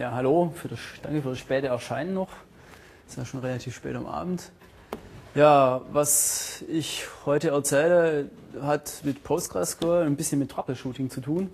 Ja, hallo, für das, danke für das späte Erscheinen noch. Ist ja schon relativ spät am Abend. Ja, was ich heute erzähle, hat mit PostgreSQL ein bisschen mit Troubleshooting zu tun.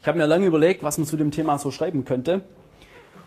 Ich habe mir lange überlegt, was man zu dem Thema so schreiben könnte.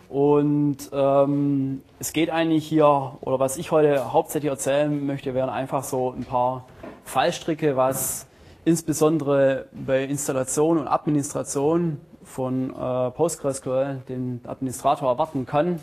Und ähm, es geht eigentlich hier, oder was ich heute hauptsächlich erzählen möchte, wären einfach so ein paar Fallstricke, was insbesondere bei Installation und Administration von äh, PostgreSQL den Administrator erwarten kann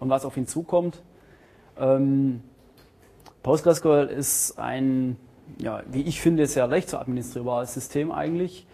und was auf ihn zukommt. Ähm, PostgreSQL ist ein, ja, wie ich finde, sehr leicht zu administrierbares System eigentlich.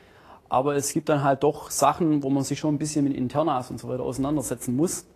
Aber es gibt dann halt doch Sachen, wo man sich schon ein bisschen mit Internas und so weiter auseinandersetzen muss.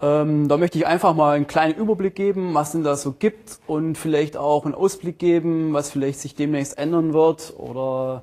Ähm, da möchte ich einfach mal einen kleinen Überblick geben, was denn da so gibt und vielleicht auch einen Ausblick geben, was vielleicht sich demnächst ändern wird oder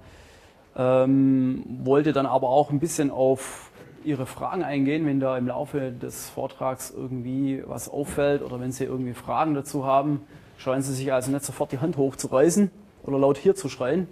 ähm, wollte dann aber auch ein bisschen auf Ihre Fragen eingehen, wenn da im Laufe des Vortrags irgendwie was auffällt oder wenn Sie irgendwie Fragen dazu haben. Scheuen Sie sich also nicht sofort die Hand hochzureißen oder laut hier zu schreien.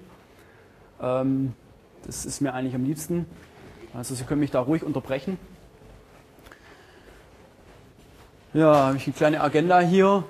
Ähm, das ist mir eigentlich am liebsten. Also Sie können mich da ruhig unterbrechen. Ja, habe ich eine kleine Agenda hier.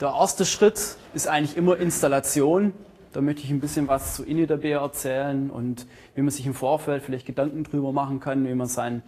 Der erste Schritt ist eigentlich immer Installation. Da möchte ich ein bisschen was zu InnoDB erzählen und wie man sich im Vorfeld vielleicht Gedanken drüber machen kann, wie man sein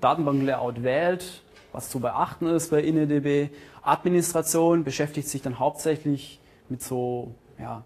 Datenbank-Layout wählt, was zu beachten ist bei InnoDB. Administration beschäftigt sich dann hauptsächlich mit so ja,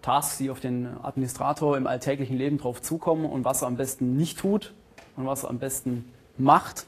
Tasks, die auf den Administrator im alltäglichen Leben drauf zukommen und was er am besten nicht tut und was er am besten macht.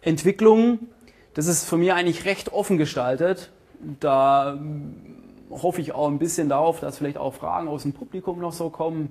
Entwicklung, das ist für mich eigentlich recht offen gestaltet. Da hoffe ich auch ein bisschen darauf, dass vielleicht auch Fragen aus dem Publikum noch so kommen.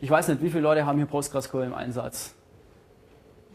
Ich weiß nicht, wie viele Leute haben hier PostgreSQL im Einsatz?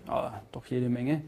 Ah, doch jede Menge.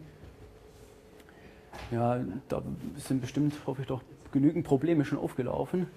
Ja, da sind bestimmt, hoffe ich doch, genügend Probleme schon aufgelaufen.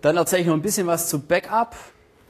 Dann erzähle ich noch ein bisschen was zu Backup.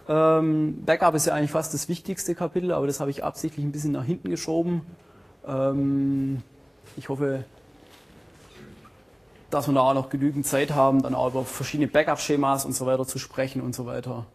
Ähm, Backup ist ja eigentlich fast das wichtigste Kapitel, aber das habe ich absichtlich ein bisschen nach hinten geschoben. Ähm, ich hoffe, dass wir da auch noch genügend Zeit haben, dann auch über verschiedene Backup-Schemas und so weiter zu sprechen und so weiter.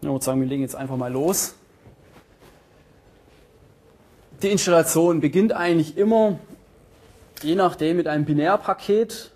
Ich würde sagen, wir legen jetzt einfach mal los. Die Installation beginnt eigentlich immer, je nachdem, mit einem Binärpaket,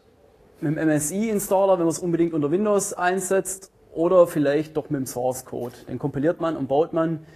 mit dem MSI-Installer, wenn man es unbedingt unter Windows einsetzt, oder vielleicht doch mit dem Source Code. Den kompiliert man und baut man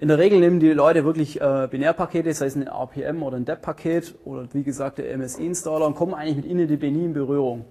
in der Regel nehmen die Leute wirklich äh, Binärpakete, sei es ein RPM oder ein DEP-Paket oder wie gesagt der MSI-Installer und kommen eigentlich mit InnoDB nie in Berührung.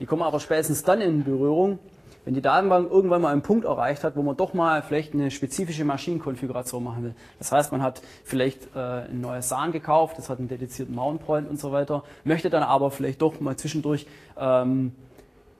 Die kommen aber spätestens dann in Berührung, wenn die Datenbank irgendwann mal einen Punkt erreicht hat, wo man doch mal vielleicht eine spezifische Maschinenkonfiguration machen will. Das heißt, man hat vielleicht äh, ein neues SAN gekauft, das hat einen dedizierten Mountpoint und so weiter, möchte dann aber vielleicht doch mal zwischendurch ähm,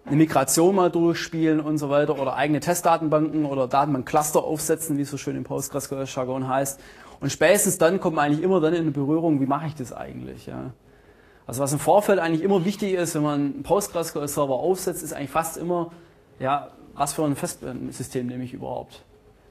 eine Migration mal durchspielen und so weiter oder eigene Testdatenbanken oder Datenbankcluster aufsetzen, wie es so schön im PostgreSQL-Jargon heißt. Und spätestens dann kommt man eigentlich immer dann in Berührung, wie mache ich das eigentlich? Ja? Also was im Vorfeld eigentlich immer wichtig ist, wenn man einen PostgreSQL-Server aufsetzt, ist eigentlich fast immer, ja, was für ein Festsystem nehme ich überhaupt?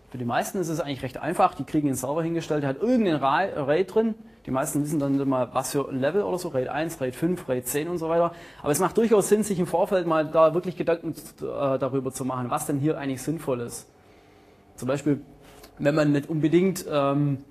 Für die meisten ist es eigentlich recht einfach. Die kriegen einen Server hingestellt, der hat irgendein RAID drin. Die meisten wissen dann mal, was für Level oder so, RAID 1, RAID 5, RAID 10 und so weiter. Aber es macht durchaus Sinn, sich im Vorfeld mal da wirklich Gedanken äh, darüber zu machen, was denn hier eigentlich sinnvoll ist. Zum Beispiel, wenn man nicht unbedingt ähm,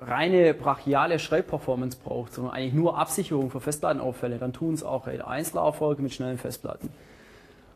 reine brachiale Schreibperformance braucht, sondern eigentlich nur Absicherung für Festplattenauffälle, dann tun es auch RAID 1 Laufwerke mit schnellen Festplatten.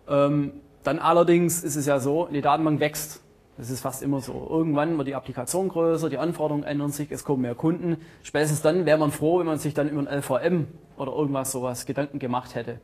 Ähm, dann allerdings ist es ja so, die Datenbank wächst. Das ist fast immer so. Irgendwann wird die Applikation größer, die Anforderungen ändern sich, es kommen mehr Kunden. Spätestens dann wäre man froh, wenn man sich dann über ein LVM oder irgendwas sowas Gedanken gemacht hätte.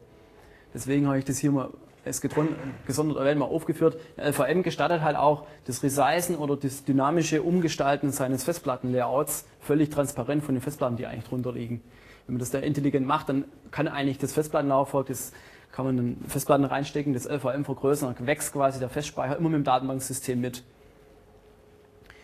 Deswegen habe ich das hier mal als gesondert erwähnt mal aufgeführt. Der LVM gestattet halt auch das Resizen oder das dynamische Umgestalten seines Festplattenlayouts völlig transparent von den Festplatten, die eigentlich drunter liegen. Wenn man das da intelligent macht, dann kann eigentlich das Festplattenlaufwerk das kann man dann Festplatten reinstecken, das LVM vergrößern, dann wächst quasi der Festspeicher immer mit dem Datenbanksystem mit.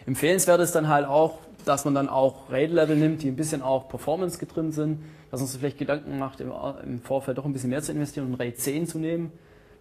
Empfehlenswert ist dann halt auch, dass man dann auch RAID-Level nimmt, die ein bisschen auch Performance getrimmt sind, dass man sich vielleicht Gedanken macht, im, Vorfeld doch ein bisschen mehr zu investieren und RAID 10 zu nehmen.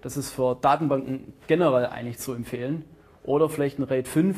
Das ist für Datenbanken generell eigentlich zu empfehlen. Oder vielleicht ein RAID 5,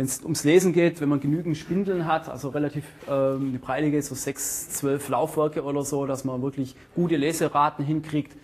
wenn es ums Lesen geht, wenn man genügend Spindeln hat, also relativ ähm, die Breite geht so 6, 12 Laufwerke oder so, dass man wirklich gute Leseraten hinkriegt.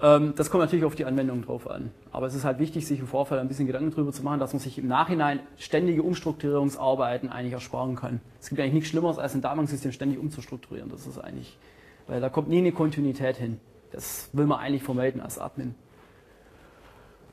Ähm, das kommt natürlich auf die Anwendung drauf an. Aber es ist halt wichtig, sich im Vorfeld ein bisschen Gedanken darüber zu machen, dass man sich im Nachhinein ständige Umstrukturierungsarbeiten eigentlich ersparen kann. Es gibt eigentlich nichts Schlimmeres, als ein Datenbanksystem ständig umzustrukturieren. Das ist eigentlich, weil da kommt nie eine Kontinuität hin. Das will man eigentlich vermeiden als Admin.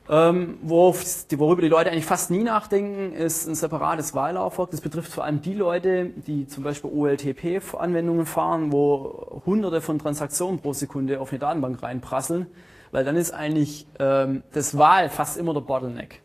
Ähm, worüber die Leute eigentlich fast nie nachdenken, ist ein separates Wahllaufwerk. Das betrifft vor allem die Leute, die zum Beispiel OLTP-Anwendungen fahren, wo hunderte von Transaktionen pro Sekunde auf eine Datenbank reinprasseln, weil dann ist eigentlich ähm, das Wahl fast immer der Bottleneck.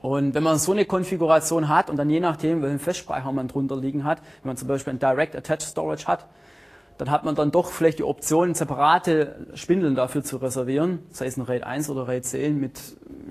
Und wenn man so eine Konfiguration hat und dann je nachdem, welchen Festspeicher man drunter liegen hat, wenn man zum Beispiel ein Direct Attached Storage hat, dann hat man dann doch vielleicht die Option, separate Spindeln dafür zu reservieren, sei es ein RAID 1 oder RAID 10 mit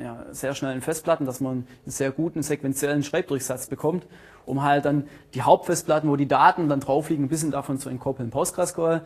ja, sehr schnellen Festplatten, dass man einen sehr guten sequenziellen Schreibdurchsatz bekommt, um halt dann die Hauptfestplatten, wo die Daten dann drauf liegen, ein bisschen davon zu entkoppeln. PostgreSQL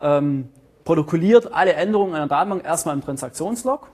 ähm, protokolliert alle Änderungen einer Datenbank erstmal im Transaktionslog.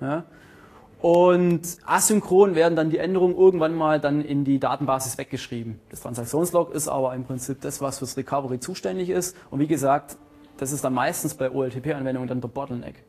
Ja, und asynchron werden dann die Änderungen irgendwann mal dann in die Datenbasis weggeschrieben. Das Transaktionslog ist aber im Prinzip das, was fürs Recovery zuständig ist. Und wie gesagt, das ist dann meistens bei OLTP-Anwendungen dann der Bottleneck.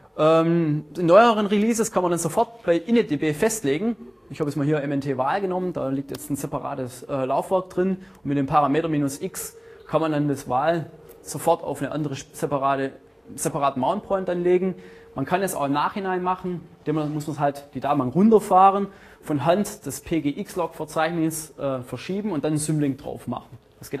Ähm, in neueren Releases kann man dann sofort bei initdb festlegen. Ich habe jetzt mal hier MNT-Wahl genommen, da liegt jetzt ein separates äh, Laufwerk drin. Und mit dem Parameter minus x kann man dann das Wahl sofort auf eine andere separate, separaten Mountpoint dann legen. Man kann es auch im Nachhinein machen, indem muss man halt die Datenbank runterfahren, von Hand das PGX-Log-Verzeichnis äh, verschieben und dann einen Symlink drauf machen. Das geht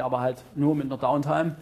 aber halt nur mit einer Downtime.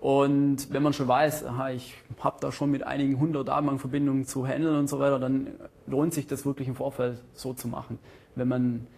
Und wenn man schon weiß, aha, ich habe da schon mit einigen hundert Datenbankverbindungen zu handeln und so weiter, dann lohnt sich das wirklich im Vorfeld so zu machen. Wenn man,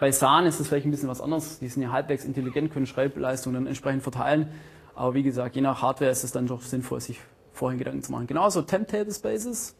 bei SAN ist das vielleicht ein bisschen was anderes. Die sind ja halbwegs intelligent, können Schreibleistungen dann entsprechend verteilen. Aber wie gesagt, je nach Hardware ist es dann doch sinnvoll, sich vorhin Gedanken zu machen. Genauso Temp Table Spaces.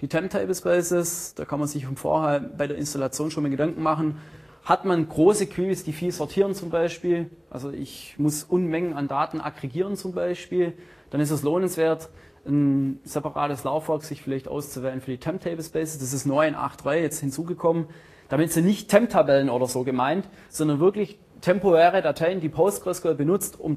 Die Temp Table Spaces, da kann man sich Vorher bei der Installation schon mal Gedanken machen. Hat man große Queries, die viel sortieren zum Beispiel, also ich muss Unmengen an Daten aggregieren zum Beispiel, dann ist es lohnenswert, ein separates Laufwerk sich vielleicht auszuwählen für die Temp Table Spaces. Das ist neu in 8.3 jetzt hinzugekommen. Damit sind nicht Temp-Tabellen oder so gemeint, sondern wirklich temporäre Dateien, die PostgreSQL benutzt, um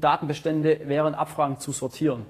Datenbestände während Abfragen zu sortieren.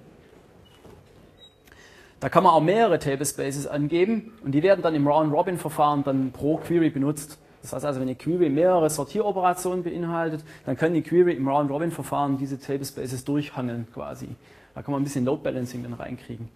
Da kann man auch mehrere Tablespaces angeben und die werden dann im Round-Robin-Verfahren dann pro Query benutzt. Das heißt also, wenn eine Query mehrere Sortieroperationen beinhaltet, dann können die Query im Round-Robin-Verfahren diese Tablespaces durchhangeln quasi. Da kann man ein bisschen Load Balancing dann reinkriegen.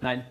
Nein.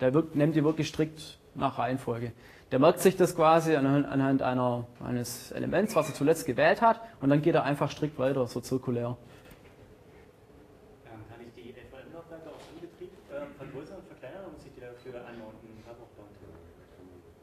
Der wirkt, nimmt die wirklich strikt nach Reihenfolge. Der merkt sich das quasi anhand einer, eines Elements, was er zuletzt gewählt hat, und dann geht er einfach strikt weiter, so zirkulär.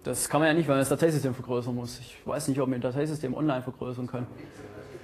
Das kann man ja nicht, weil man das Dateisystem vergrößern muss. Ich weiß nicht, ob man ein Dateisystem online vergrößern kann.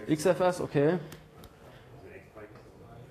XFS, okay.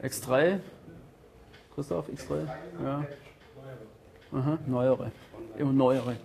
X3. Christoph, X3? Ja. Aha, neuere. Immer neuere.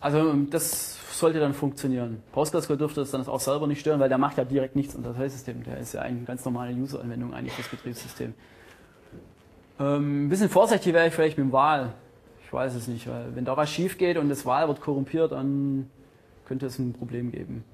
Also das sollte dann funktionieren. PostgreSQL dürfte das dann auch selber nicht stören, weil der macht ja direkt nichts im Dateisystem. Der ist ja eine ganz normale User-Anwendung eigentlich, das Betriebssystem. Ähm, ein bisschen vorsichtig wäre ich vielleicht mit dem Wahl. Ich weiß es nicht, weil wenn da was schief geht und das Wahl wird korrumpiert, dann könnte es ein Problem geben.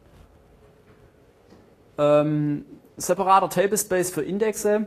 Ähm, separater Tablespace für Indexe.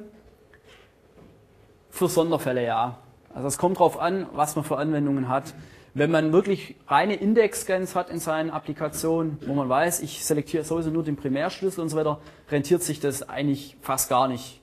Für Sonderfälle ja. Also es kommt darauf an, was man für Anwendungen hat. Wenn man wirklich reine Index-Scans hat in seinen Applikationen, wo man weiß, ich selektiere sowieso nur den Primärschlüssel und so weiter, rentiert sich das eigentlich fast gar nicht.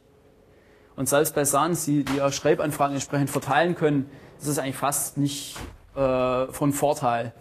Und selbst bei SANs, die, die ja Schreibanfragen entsprechend verteilen können, ist es eigentlich fast nicht äh, von Vorteil.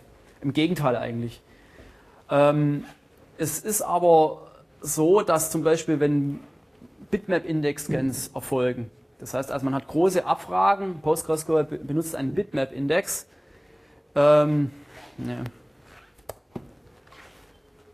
Im Gegenteil eigentlich. Ähm, es ist aber so, dass zum Beispiel, wenn Bitmap-Index-Scans erfolgen, das heißt also, man hat große Abfragen, PostgreSQL benutzt einen Bitmap-Index, ähm, ne.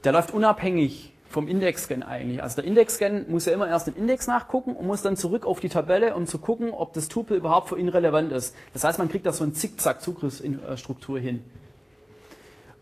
der läuft unabhängig vom Indexscan eigentlich. Also der Indexscan muss ja immer erst den Index nachgucken und muss dann zurück auf die Tabelle, um zu gucken, ob das Tupel überhaupt für ihn relevant ist. Das heißt, man kriegt da so eine Zickzack-Zugriffsstruktur hin.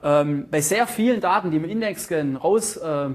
Ähm, bei sehr vielen Daten, die im Indexscan raus äh,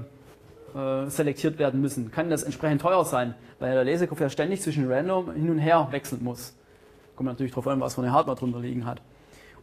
äh, selektiert werden müssen, kann das entsprechend teuer sein, weil der Lesekopf ja ständig zwischen Random hin und her wechseln muss. Kommt natürlich darauf an, was für eine Hardware drunter liegen hat.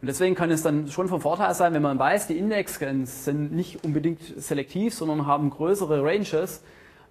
Und deswegen kann es dann schon von Vorteil sein, wenn man weiß, die Index-Scans sind nicht unbedingt selektiv, sondern haben größere Ranges,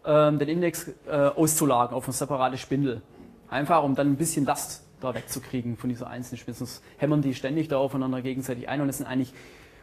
ähm, den Index äh, auszulagern auf eine separate Spindel. Einfach, um dann ein bisschen Last da wegzukriegen von dieser einzelnen Spindel. Sonst hämmern die ständig da aufeinander gegenseitig ein und es sind eigentlich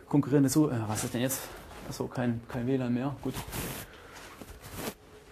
konkurrierende so äh, Was ist denn jetzt? Achso, kein, kein WLAN mehr. Gut.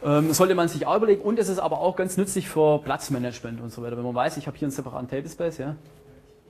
Ähm, sollte man sich auch überlegen und es ist aber auch ganz nützlich für Platzmanagement und so weiter. Wenn man weiß, ich habe hier einen separaten Tablespace, ja.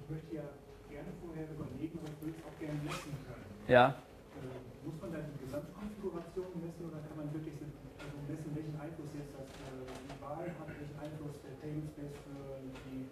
Ich möchte ja gerne vorher überlegen, aber ich will es auch gerne messen können. Ja. Äh, muss man dann die Gesamtkonfiguration messen oder kann man wirklich so, also messen, welchen Einfluss jetzt das äh, die Wahl hat, welchen Einfluss der Tablespace für die,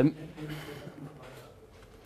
äh,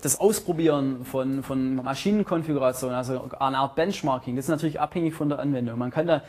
das Ausprobieren von, von Maschinenkonfigurationen, also eine Art Benchmarking, das ist natürlich abhängig von der Anwendung. Man kann da,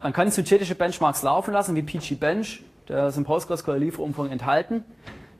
man kann synthetische Benchmarks laufen lassen, wie PG Bench, der ist im PostgreSQL Lieferumfang enthalten.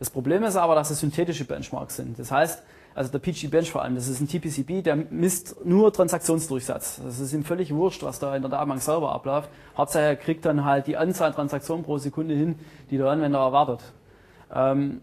Das Problem ist aber, dass es synthetische Benchmarks sind. Das heißt, also der PG Bench vor allem, das ist ein TPCB, der misst nur Transaktionsdurchsatz. Das ist ihm völlig wurscht, was da in der Datenbank selber abläuft. Hauptsache er kriegt dann halt die Anzahl Transaktionen pro Sekunde hin, die der Anwender erwartet. Ähm,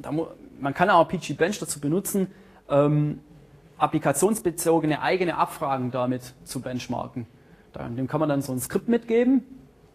da man kann auch PG Bench dazu benutzen, ähm, applikationsbezogene eigene Abfragen damit zu benchmarken. Dem kann man dann so ein Skript mitgeben.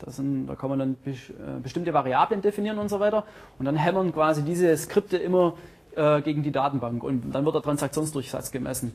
Sind, da kann man dann äh, bestimmte Variablen definieren und so weiter. Und dann hämmern quasi diese Skripte immer äh, gegen die Datenbank. Und dann wird der Transaktionsdurchsatz gemessen.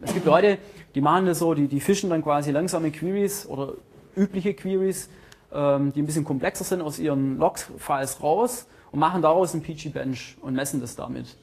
Es gibt Leute, die machen das so, die, die fischen dann quasi langsame Queries oder übliche Queries, ähm, die ein bisschen komplexer sind, aus ihren Log-Files raus und machen daraus ein PG-Bench und messen das damit.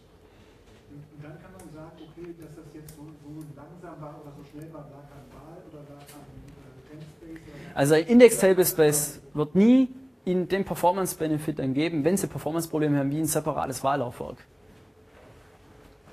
Und dann kann man sagen, okay, dass das jetzt so, so langsam war oder so schnell war, lag an Wahl oder lag an äh, Temspace oder Also ein Index-Tablespace wird nie Ihnen den Performance-Benefit dann geben, wenn Sie Performance-Probleme haben, wie ein separates Wahllaufwerk.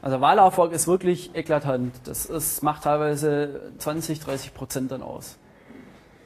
Also Wahllaufwerk ist wirklich eklatant. Das ist, macht teilweise 20, 30 Prozent dann aus.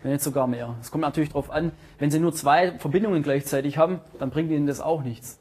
Wenn nicht sogar mehr. Es kommt natürlich darauf an, wenn Sie nur zwei Verbindungen gleichzeitig haben, dann bringt Ihnen das auch nichts.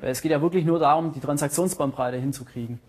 Weil es geht ja wirklich nur darum, die Transaktionsbandbreite hinzukriegen.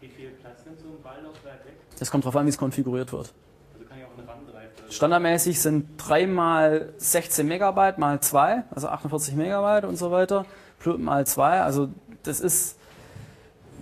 Wie viel Platz nimmt so ein Balllaufwerk weg? Das kommt darauf an, wie es konfiguriert wird. Also kann ja auch eine RAM-Drive. Standardmäßig sind 3 mal 16 Megabyte mal 2, also 48 Megabyte und so weiter, plus mal 2. Also das ist,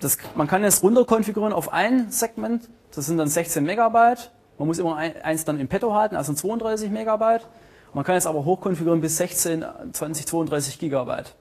das, man kann es runterkonfigurieren auf ein Segment, das sind dann 16 Megabyte. Man muss immer ein, eins dann in petto halten, also 32 Megabyte. Man kann es aber hochkonfigurieren bis 16, 20, 32 Gigabyte.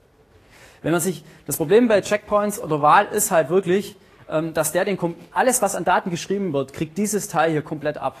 Wenn man sich, das Problem bei Checkpoints oder Wahl ist halt wirklich, ähm, dass der den, alles was an Daten geschrieben wird, kriegt dieses Teil hier komplett ab.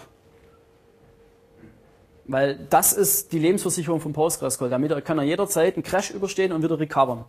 Weil das ist die Lebensversicherung von PostgreSQL. Damit kann er jederzeit einen Crash überstehen und wieder recovern.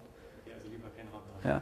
Ja, also lieber kein RAM. Ja.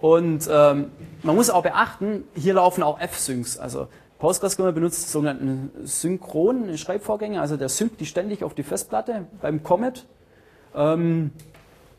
Und ähm, man muss auch beachten, hier laufen auch F-Syncs. Also PostgreSQL benutzt sogenannten synchronen Schreibvorgänge. Also der synkt die ständig auf die Festplatte beim Commit. Ähm,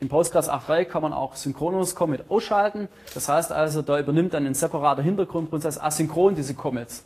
in Postgres 8.3 kann man auch synchronos Commit ausschalten. Das heißt also, da übernimmt dann ein separater Hintergrundprozess asynchron diese Commits.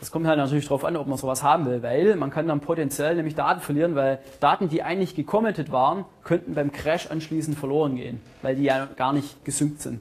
Das kommt halt natürlich darauf an, ob man sowas haben will, weil man kann dann potenziell nämlich Daten verlieren, weil Daten, die eigentlich gecommitted waren, könnten beim Crash anschließend verloren gehen, weil die ja gar nicht gesynkt sind.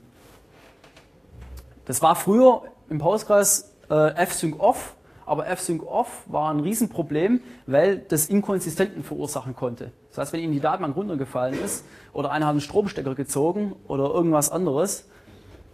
Das war früher im Postgres äh, F-Sync Off, aber F-Sync Off war ein Riesenproblem, weil das Inkonsistenten verursachen konnte. Das heißt, wenn Ihnen die Datenbank runtergefallen ist oder einer hat einen Stromstecker gezogen oder irgendwas anderes,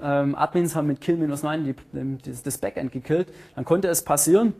ähm, Admins haben mit Kill-9 die, die, das- Backend gekillt, dann konnte es passieren,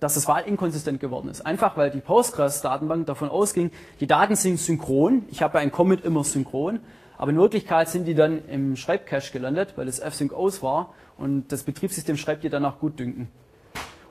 dass das Wahl inkonsistent geworden ist. Einfach weil die Postgres-Datenbank davon ausging, die Daten sind synchron. Ich habe einem Commit immer synchron. Aber in Wirklichkeit sind die dann im Schreibcache gelandet, weil das F-Sync aus war und das Betriebssystem schreibt die danach gut dünken.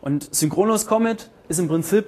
Und Synchronous Commit ist im Prinzip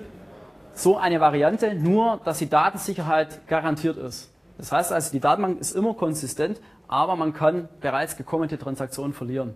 so eine Variante, nur dass die Datensicherheit garantiert ist. Das heißt also, die Datenbank ist immer konsistent, aber man kann bereits gecommittete Transaktionen verlieren.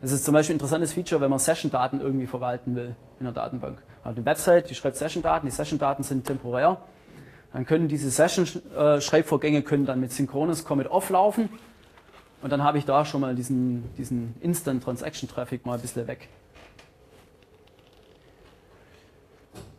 Das ist zum Beispiel ein interessantes Feature, wenn man Session-Daten irgendwie verwalten will in der Datenbank. Man hat eine Website, die schreibt Session-Daten, die Session-Daten sind temporär. Dann können diese Session-Schreibvorgänge können dann mit Synchronous Commit Off laufen. Und dann habe ich da schon mal diesen, diesen Instant Transaction Traffic mal ein bisschen weg.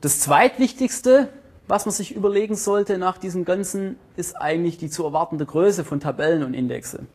Das zweitwichtigste, was man sich überlegen sollte nach diesem Ganzen, ist eigentlich die zu erwartende Größe von Tabellen und Indexe.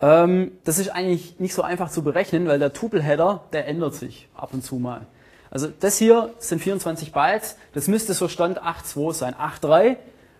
Ähm, das ist eigentlich nicht so einfach zu berechnen, weil der Tuple-Header, der ändert sich ab und zu mal. Also das hier sind 24 Bytes, das müsste so Stand 8.2 sein. 8.3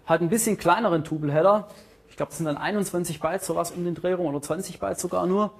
hat ein bisschen kleineren Tuple-Header, ich glaube, das sind dann 21 Bytes, sowas um den Dreh rum, oder 20 Bytes sogar nur.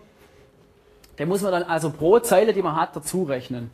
Den muss man dann also pro Zeile, die man hat, dazu rechnen.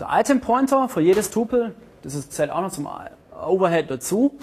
Der Item Pointer für jedes Tupel, das zählt auch noch zum Overhead dazu,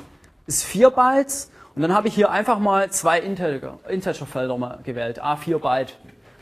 ist 4 Bytes. Und dann habe ich hier einfach mal zwei Integer-Felder mal gewählt, A4 Byte.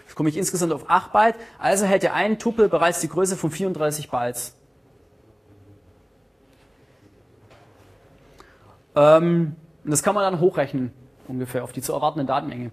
Jetzt komme ich insgesamt auf 8 Byte. Also hätte ein Tupel bereits die Größe von 34 Bytes. Ähm, das kann man dann hochrechnen, ungefähr, auf die zu erwartende Datenmenge.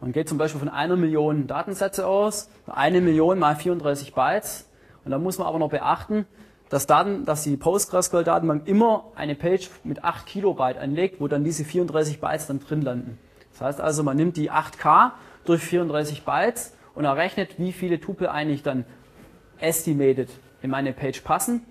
Man geht zum Beispiel von einer Million Datensätze aus, eine Million mal 34 Bytes. Und da muss man aber noch beachten, dass, Daten, dass die PostgreSQL-Datenbank immer eine Page mit 8 Kilobyte anlegt, wo dann diese 34 Bytes dann drin landen. Das heißt also, man nimmt die 8K durch 34 Bytes und errechnet, wie viele Tupel eigentlich dann estimated in meine Page passen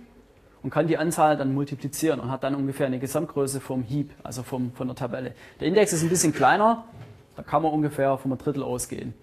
und kann die Anzahl dann multiplizieren und hat dann ungefähr eine Gesamtgröße vom Heap, also vom, von der Tabelle. Der Index ist ein bisschen kleiner, da kann man ungefähr vom Drittel ausgehen.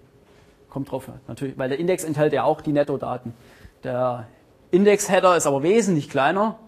Kommt drauf, natürlich, weil der Index enthält ja auch die Nettodaten. Der Index-Header ist aber wesentlich kleiner,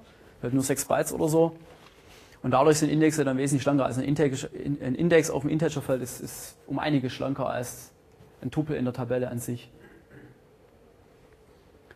halt nur 6 Bytes oder so. Und dadurch sind Indexe dann wesentlich schlanker. Also ein Index auf dem Integerfeld ist, ist um einiges schlanker als ein Tupel in der Tabelle an sich.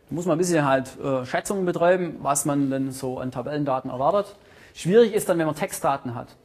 Da muss man ein bisschen halt äh, Schätzungen betreiben, was man denn so an Tabellendaten erwartet. Schwierig ist dann, wenn man Textdaten hat.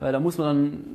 Weil da muss man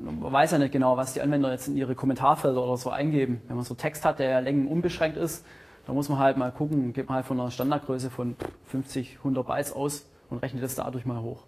dann, man weiß ja nicht genau, was die Anwender jetzt in ihre Kommentarfelder oder so eingeben. Wenn man so Text hat, der ja Längen unbeschränkt ist, da muss man halt mal gucken, geht man halt von einer Standardgröße von 50, 100 Bytes aus und rechnet das dadurch mal hoch.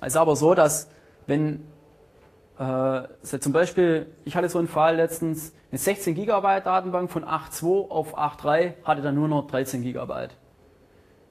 Es ist aber so, dass wenn äh, zum Beispiel, ich hatte so einen Fall letztens, eine 16 Gigabyte Datenbank von 8.2 auf 8.3 hatte dann nur noch 13 Gigabyte.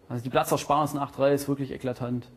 Also die Platzersparnis in 8.3 ist wirklich eklatant.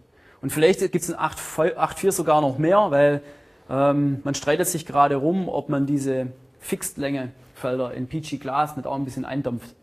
Und vielleicht gibt es in 8.4 sogar noch mehr, weil ähm, man streitet sich gerade rum, ob man diese Fixed-Länge-Felder in PG Glass nicht auch ein bisschen eindampft.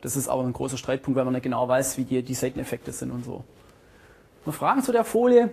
Das ist aber ein großer Streitpunkt, weil man nicht genau weiß, wie die, die Seiteneffekte sind und so. Noch Fragen zu der Folie?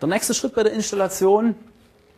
Der nächste Schritt bei der Installation,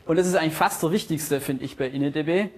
und das ist eigentlich fast der wichtigste, finde ich, bei InnoDB.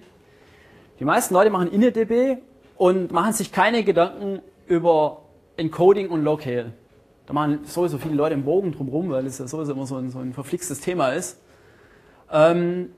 Die meisten Leute machen InnoDB und machen sich keine Gedanken über Encoding und Locale. Da machen sowieso viele Leute einen Bogen drumherum, weil es ja sowieso immer so ein, so ein verflixtes Thema ist. Ähm,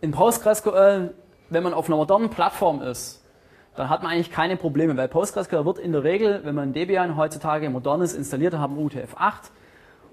in PostgreSQL, wenn man auf einer modernen Plattform ist, dann hat man eigentlich keine Probleme, weil PostgreSQL wird in der Regel, wenn man Debian heutzutage modernes installiert haben UTF-8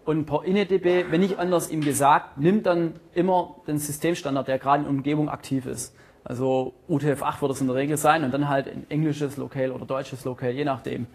und InnoDB, wenn nicht anders ihm gesagt, nimmt dann immer den Systemstandard, der gerade in der Umgebung aktiv ist. Also UTF-8 wird es in der Regel sein und dann halt ein englisches Locale oder deutsches Locale, je nachdem.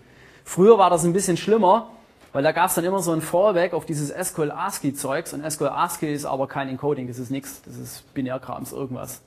Früher war das ein bisschen schlimmer, weil da gab es dann immer so ein Fallback auf dieses SQL ASCII Zeugs und SQL ASCII ist aber kein Encoding, das ist nichts, das ist Binärkrams, irgendwas.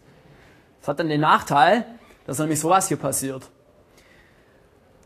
Das hat dann den Nachteil, dass nämlich sowas hier passiert.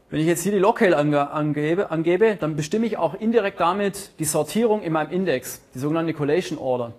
Wenn ich jetzt hier die Locale ange angebe, angebe, dann bestimme ich auch indirekt damit die Sortierung in meinem Index, die sogenannte Collation Order.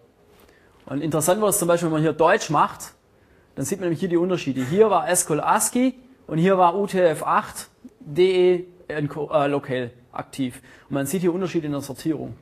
Und interessant wird es zum Beispiel, wenn man hier Deutsch macht, dann sieht man nämlich hier die Unterschiede. Hier war SQL ASCII und hier war UTF-8 DE äh, Locale aktiv. Und man sieht hier Unterschiede in der Sortierung.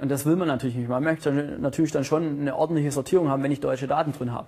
Und das will man natürlich nicht. Man möchte natürlich dann schon eine ordentliche Sortierung haben, wenn ich deutsche Daten drin habe.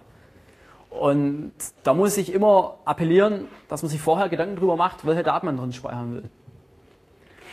Und da muss ich immer appellieren, dass man sich vorher Gedanken darüber macht, welche Daten man drin speichern will.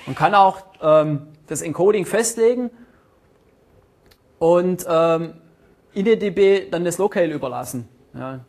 Man kann auch ähm, das Encoding festlegen und ähm, InnoDB dann das Locale überlassen. Ja.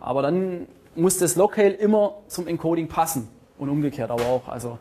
Aber dann muss das Locale immer zum Encoding passen und umgekehrt aber auch. Also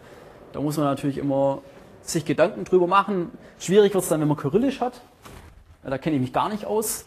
da muss man natürlich immer sich Gedanken drüber machen. Schwierig wird es dann, wenn man Kyrillisch hat. Ja, da kenne ich mich gar nicht aus.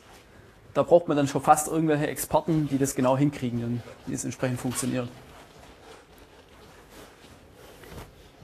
Da braucht man dann schon fast irgendwelche Experten, die das genau hinkriegen, wie es entsprechend funktioniert.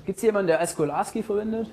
Gibt es jemanden, der SQL ASCII verwendet?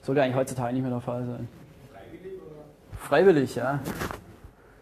Sollte eigentlich heutzutage nicht mehr der Fall sein. Freiwillig oder? Freiwillig, ja.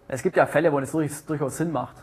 Es gibt ja Fälle, wo es durchaus Sinn macht.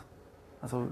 Also,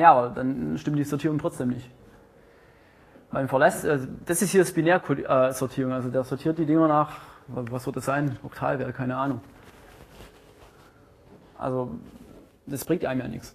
ja, aber dann stimmt die Sortierung trotzdem nicht. Beim Verlässt, also das ist hier das Binärsortierung, also der sortiert die Dinger nach, was wird das sein? Oktalwert, keine Ahnung. Also, das bringt einem ja nichts.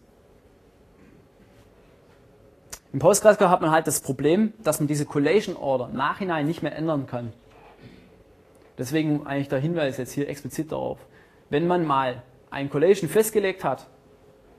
Im PostgreSQL hat man halt das Problem, dass man diese Collation Order nachhinein nicht mehr ändern kann. Deswegen eigentlich der Hinweis jetzt hier explizit darauf. Wenn man mal ein Collation festgelegt hat,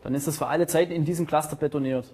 dann ist das für alle Zeiten in diesem Cluster betoniert.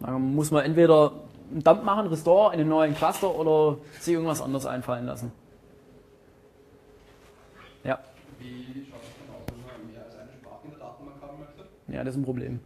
Dann muss man entweder einen Dump machen, Restore in den neuen Cluster oder sich irgendwas anderes einfallen lassen. Ja. Wie schaut es dann aus, wenn man mehr als eine Sprache in der Datenbank haben möchte? Ja, das ist ein Problem.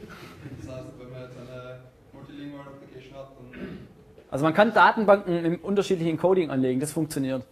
Das heißt, wenn man jetzt eine Multilingual Application hat, dann. Also man kann Datenbanken im unterschiedlichen Encoding anlegen, das funktioniert.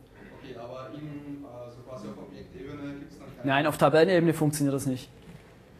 Okay, aber in, also quasi auf Objektebene gibt es dann keine. Nein, auf Tabellenebene funktioniert das nicht.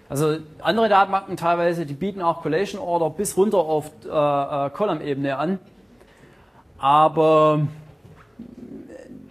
Also andere Datenbanken teilweise, die bieten auch Collation Order bis runter auf äh, äh, Column-Ebene an. Aber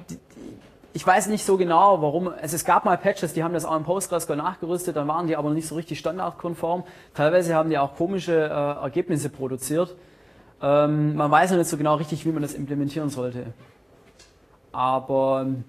die- ich weiß nicht so genau, warum. Also es gab mal Patches, die haben das auch in PostgreSQL nachgerüstet, dann waren die aber nicht so richtig standardkonform. Teilweise haben die auch komische äh, Ergebnisse produziert. Ähm, man weiß noch nicht so genau richtig, wie man das implementieren sollte. Aber ähm,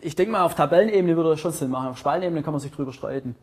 ich denke mal, auf Tabellenebene würde das schon Sinn machen. Auf Spaltenebene kann man sich drüber streiten.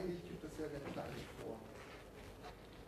Eigentlich gibt es ja der Client vor.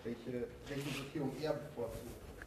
Welche, welche Sortierung er bevorzugt.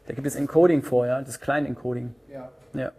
Da gibt es Encoding vor, ja, das Client-Encoding. Ja. Ja.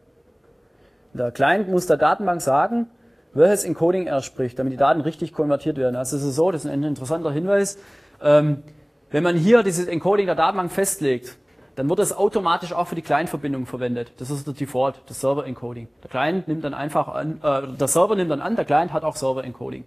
Der Client muss der Datenbank sagen, welches Encoding er spricht, damit die Daten richtig konvertiert werden. Also es ist so, das ist ein interessanter Hinweis. Ähm, wenn man hier dieses Encoding der Datenbank festlegt, dann wird es automatisch auch für die Client-Verbindung verwendet. Das ist der Default, das Server-Encoding. Der Client nimmt dann einfach an, äh, der Server nimmt dann an, der Client hat auch Server-Encoding.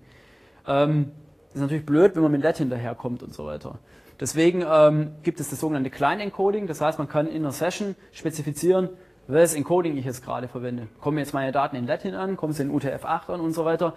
Ähm, das ist natürlich blöd, wenn man mit Let hinterherkommt und so weiter. Deswegen ähm, gibt es das sogenannte Client-Encoding. Das heißt, man kann in einer Session spezifizieren, welches Encoding ich jetzt gerade verwende. Kommen jetzt meine Daten in Latin an, kommen sie in UTF-8 an und so weiter.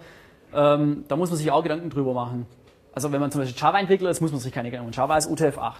Ähm, da muss man sich auch Gedanken drüber machen. Also wenn man zum Beispiel Java-Entwickler ist, muss man sich keine Gedanken machen. Java ist UTF-8.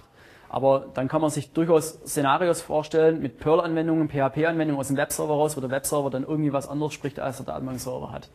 Aber dann kann man sich durchaus Szenarios vorstellen mit Perl-Anwendungen, PHP-Anwendungen aus dem Webserver raus, wo der Webserver dann irgendwie was anderes spricht, als der Datenbankserver hat.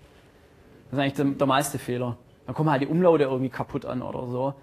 Das ist eigentlich der, der meiste Fehler. Dann kommen halt die Umlaute irgendwie kaputt an oder so.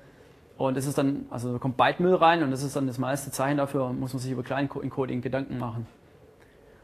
Und das ist dann, also da kommt Bytemüll rein und das ist dann das meiste Zeichen dafür, muss man sich über Klein-Encoding Gedanken machen.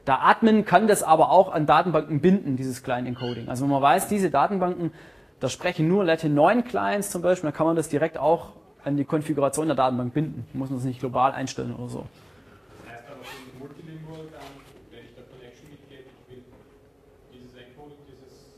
Der Admin kann das aber auch an Datenbanken binden, dieses Klein-Encoding. Also wenn man weiß, diese Datenbanken, da sprechen nur Latin 9 Clients zum Beispiel, dann kann man das direkt auch an die Konfiguration der Datenbank binden. Da muss man es nicht global einstellen oder so. Das heißt aber Multilingual dann, wenn ich da Connection mitgebe, ich will dieses Encoding, dieses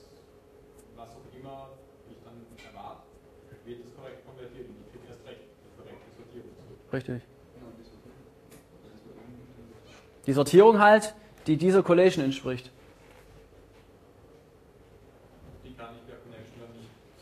was auch immer ich dann erwarte, wird das korrekt konvertiert und ich kriege erst recht die korrekte Sortierung zurück. Richtig. Die Sortierung halt, die dieser Collation entspricht.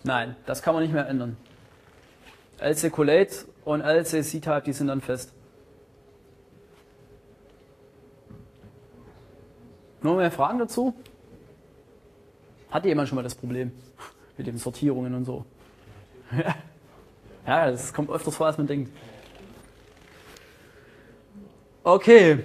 Nein, das kann man nicht mehr ändern. LC Collate und LC C-Type, die sind dann fest. Noch mehr Fragen dazu? Hatte jemand schon mal das Problem mit den Sortierungen und so? ja, das kommt öfters vor, als man denkt. Okay,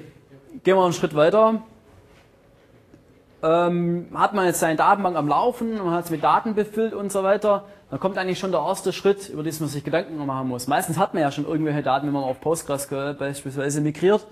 gehen wir einen Schritt weiter. Ähm, hat man jetzt seine Datenbank am Laufen und hat es mit Daten befüllt und so weiter, dann kommt eigentlich schon der erste Schritt, über den man sich Gedanken machen muss. Meistens hat man ja schon irgendwelche Daten, wenn man auf PostgreSQL beispielsweise migriert.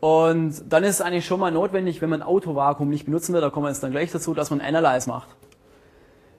Und dann ist es eigentlich schon mal notwendig, wenn man Autovakuum nicht benutzen will, da kommen wir jetzt dann gleich dazu, dass man Analyze macht.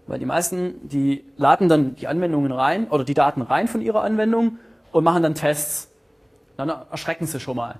Weil die meisten, die laden dann die Anwendungen rein oder die Daten rein von ihrer Anwendung und machen dann Tests. Dann erschrecken sie schon mal.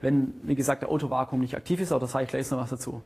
Wenn, wie gesagt, der Autovakuum nicht aktiv ist, aber da sage ich gleich noch was dazu.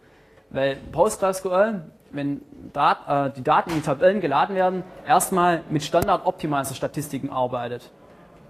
Weil PostgreSQL, wenn Dat, äh, die Daten in die Tabellen geladen werden, erstmal mit Standard-Optimizer-Statistiken arbeitet.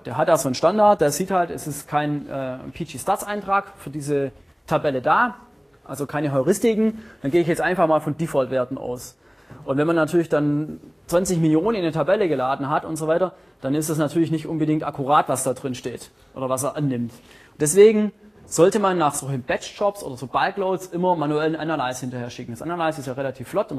Der hat da so einen Standard, der sieht halt, es ist kein äh, PG-Stats-Eintrag für diese Tabelle da, also keine Heuristiken, dann gehe ich jetzt einfach mal von Default-Werten aus. Und wenn man natürlich dann 20 Millionen in eine Tabelle geladen hat und so weiter, dann ist es natürlich nicht unbedingt akkurat, was da drin steht oder was er annimmt. Deswegen sollte man nach solchen Batch-Jobs oder so Bulk-Loads immer manuellen Analyze hinterher schicken. Das Analyze ist ja relativ flott und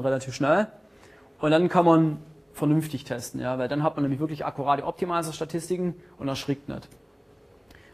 relativ schnell. Und dann kann man vernünftig testen, ja, weil dann hat man nämlich wirklich akkurate Optimizer-Statistiken und erschrickt nicht.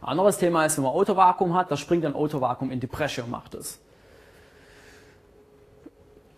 Ein anderes Thema ist, wenn man Autovakuum hat, da springt dann Autovakuum in die Bresche und macht es.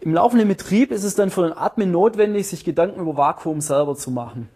Im laufenden Betrieb ist es dann für den Admin notwendig, sich Gedanken über Vakuum selber zu machen.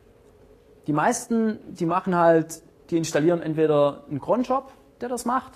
Die meisten, die machen halt, die installieren entweder einen Cronjob, der das macht,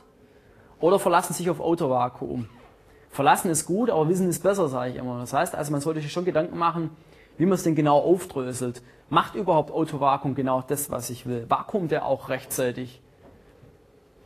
oder verlassen sich auf Autovakuum. Verlassen ist gut, aber wissen ist besser, sage ich immer. Das heißt also, man sollte sich schon Gedanken machen, wie man es denn genau aufdröselt. Macht überhaupt Autovakuum genau das, was ich will? Vakuum der auch rechtzeitig?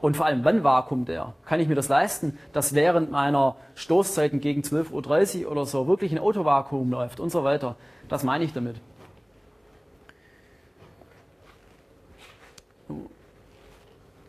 Und vor allem, wann vakuumt der? Kann ich mir das leisten, dass während meiner Stoßzeiten gegen 12.30 Uhr oder so wirklich ein Autovakuum läuft und so weiter? Das meine ich damit.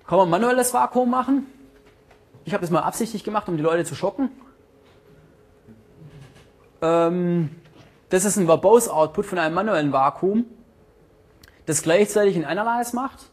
Kann man manuelles Vakuum machen? Ich habe das mal absichtlich gemacht, um die Leute zu schocken. Ähm, das ist ein verbose Output von einem manuellen Vakuum, das gleichzeitig ein Analyze macht,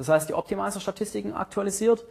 das heißt die Optimizer-Statistiken aktualisiert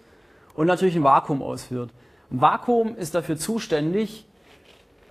und natürlich ein Vakuum ausführt. Ein Vakuum ist dafür zuständig,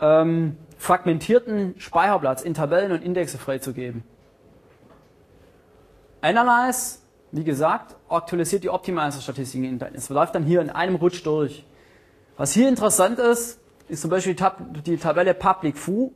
ähm, fragmentierten Speicherplatz in Tabellen und Indexe freizugeben. Analyze, wie gesagt, aktualisiert die Optimizer-Statistiken. Es läuft dann hier in einem Rutsch durch. Was hier interessant ist, ist zum Beispiel die, Tab die Tabelle Public Foo.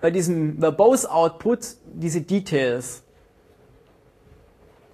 Bei diesem verbose Output diese Details.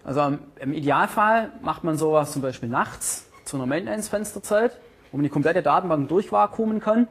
Also im Idealfall macht man sowas zum Beispiel nachts zu einer Maintenance-Fensterzeit, wo man die komplette Datenbank durchvakuumen kann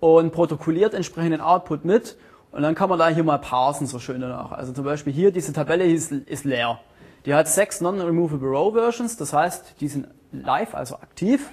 und protokolliert entsprechenden Output mit und dann kann man da hier mal parsen, so schön danach. Also zum Beispiel hier, diese Tabelle ist, ist leer. Die hat sechs Non-Removable Row Versions, das heißt, die sind live, also aktiv,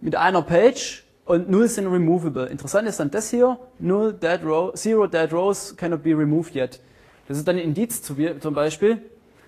mit einer Page und null sind removable. Interessant ist dann das hier, null dead row, zero dead rows cannot be removed yet. Das ist dann ein Indiz zum Beispiel,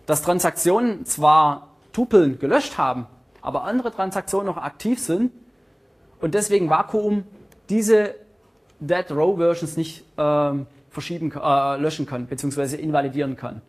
dass Transaktionen zwar Tupeln gelöscht haben, aber andere Transaktionen noch aktiv sind und deswegen Vakuum diese Dead Row Versions nicht ähm, verschieben, äh, löschen kann, beziehungsweise invalidieren kann.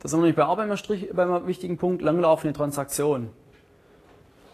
Das sind wir nicht bei auch beim, Strich, beim wichtigen Punkt, langlaufende Transaktionen.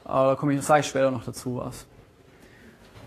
Aber da komme ich, sage ich später noch dazu was.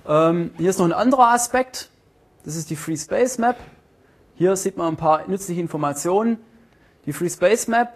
Ähm, hier ist noch ein anderer Aspekt. Das ist die Free Space Map. Hier sieht man ein paar nützliche Informationen. Die Free Space Map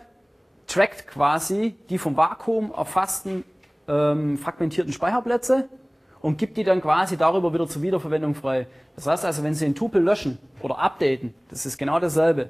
trackt quasi die vom Vakuum erfassten ähm, fragmentierten Speicherplätze und gibt die dann quasi darüber wieder zur Wiederverwendung frei. Das heißt also, wenn Sie einen Tupel löschen oder updaten, das ist genau dasselbe.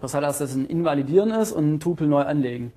Das heißt, dass das ein Invalidieren ist und einen Tupel neu anlegen.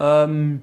Ähm,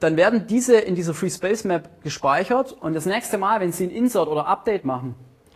dann werden diese in dieser Free Space Map gespeichert und das nächste Mal, wenn Sie ein Insert oder Update machen,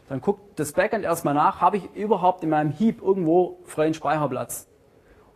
dann guckt das Backend erstmal nach, habe ich überhaupt in meinem Heap irgendwo freien Speicherplatz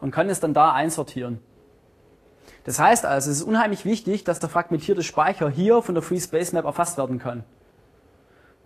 und kann es dann da einsortieren. Das heißt also, es ist unheimlich wichtig, dass der fragmentierte Speicher hier von der Free Space Map erfasst werden kann.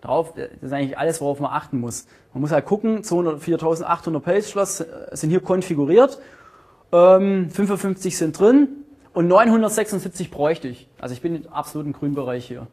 Darauf, das ist eigentlich alles, worauf man achten muss. Man muss halt gucken, 4800 Page-Slots sind hier konfiguriert, ähm, 55 sind drin und 976 bräuchte ich. Also ich bin im absoluten grünen Bereich hier.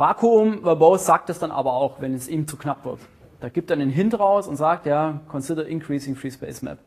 Vakuum Verbose sagt es dann aber auch, wenn es ihm zu knapp wird. Da gibt dann einen Hint raus und sagt, ja, consider increasing Free Space Map.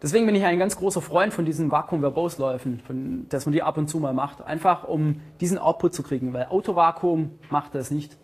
Deswegen bin ich ein ganz großer Freund von diesen Vakuum-Verbose-Läufen, dass man die ab und zu mal macht. Einfach um diesen Output zu kriegen, weil Autovakuum macht das nicht.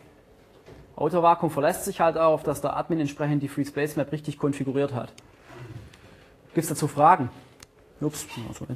Autovakuum verlässt sich halt darauf, dass der Admin entsprechend die Free Space Map richtig konfiguriert hat. Gibt es dazu Fragen? Ups, also.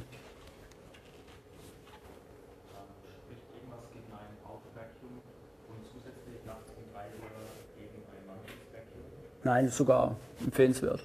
Nein, ist sogar empfehlenswert.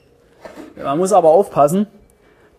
Man muss aber aufpassen,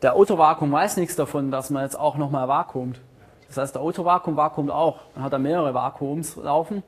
der Autovakuum weiß nichts davon, dass man jetzt auch nochmal vakuumt. Das heißt, der Autovakuum vakuumt auch. Man hat da mehrere Vakuums laufen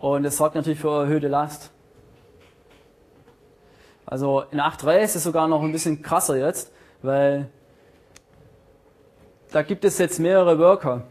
und das sorgt natürlich für erhöhte Last. Also in 8.3 ist es sogar noch ein bisschen krasser jetzt, weil da gibt es jetzt mehrere Worker.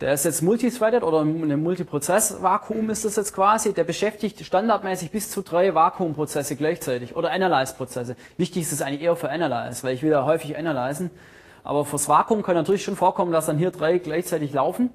Der ist jetzt multithreaded oder ein Multiprozess-Vakuum ist das jetzt quasi. Der beschäftigt standardmäßig bis zu drei Vakuumprozesse gleichzeitig oder Analyze-Prozesse. Wichtig ist es eigentlich eher für Analyze, weil ich will ja häufig analysen. Aber fürs Vakuum kann natürlich schon vorkommen, dass dann hier drei gleichzeitig laufen.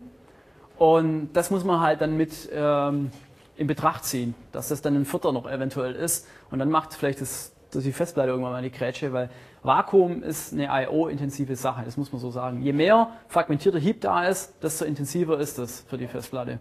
Und das muss man halt dann mit ähm, in Betracht ziehen, dass das dann ein vierter noch eventuell ist. Und dann macht vielleicht das, das die Festplatte irgendwann mal die Grätsche, weil Vakuum ist eine I.O.-intensive Sache, das muss man so sagen. Je mehr fragmentierter Heap da ist, desto intensiver ist das für die Festplatte.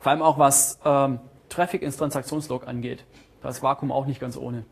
Vor allem auch was ähm, Traffic ins Transaktionslog angeht. Da ist Vakuum auch nicht ganz ohne.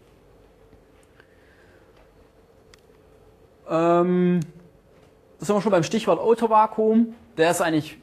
Ähm, das sind wir schon beim Stichwort Autovakuum. Der ist eigentlich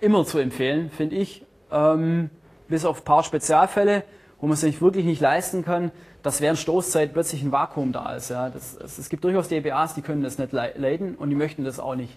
immer zu empfehlen, finde ich. Ähm, bis auf ein paar Spezialfälle, wo man es sich wirklich nicht leisten kann, dass während Stoßzeit plötzlich ein Vakuum da ist. Ja. Das, das, es gibt durchaus DBAs, die können das nicht leiden und die möchten das auch nicht.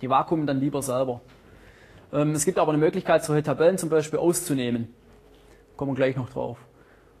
Die vakuumen dann lieber selber. Ähm, es gibt aber eine Möglichkeit, solche Tabellen zum Beispiel auszunehmen. Kommen wir gleich noch drauf.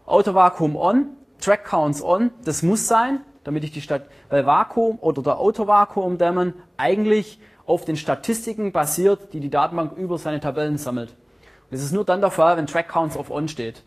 Autovakuum on, Track Counts on, das muss sein, damit ich die Stat weil Vakuum oder der Autovakuumdämmen eigentlich auf den Statistiken basiert, die die Datenbank über seine Tabellen sammelt. Und das ist nur dann der Fall, wenn Track Counts auf on steht.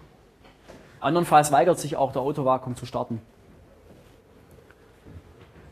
Andernfalls weigert sich auch der Autovakuum zu starten.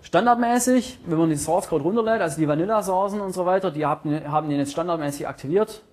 Standardmäßig, wenn man die Source Code runterlädt, also die Vanilla Sourcen und so weiter, die haben, den jetzt standardmäßig aktiviert.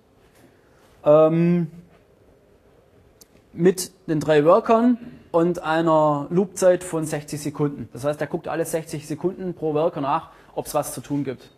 Ähm, mit den drei Workern und einer Loopzeit von 60 Sekunden. Das heißt, er guckt alle 60 Sekunden pro Worker nach, ob es was zu tun gibt.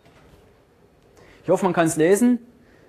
Ich hoffe, man kann es lesen.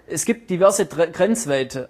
Es gibt diverse Grenzwerte,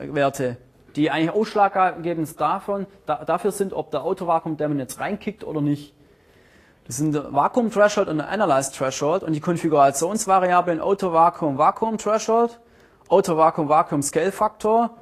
die eigentlich ausschlaggebend davon, da, dafür sind, ob der Autovakuum-Daemon jetzt reinkickt oder nicht. Das sind der Vakuum Threshold und der Analyze Threshold und die Konfigurationsvariablen Auto Vakuum Vakuum Threshold, Auto Vakuum Vakuum Scale Faktor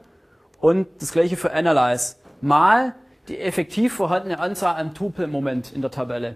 und das gleiche für Analyze mal die effektiv vorhandene Anzahl an Tupel Moment in der Tabelle.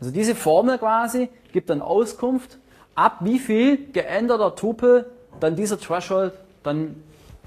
Also diese Formel quasi gibt dann Auskunft, ab wie viel geänderter Tupel dann dieser Threshold dann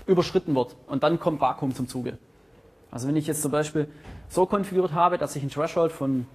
überschritten wird und dann kommt Vakuum zum Zuge. Also wenn ich jetzt zum Beispiel so konfiguriert habe, dass ich ein Threshold von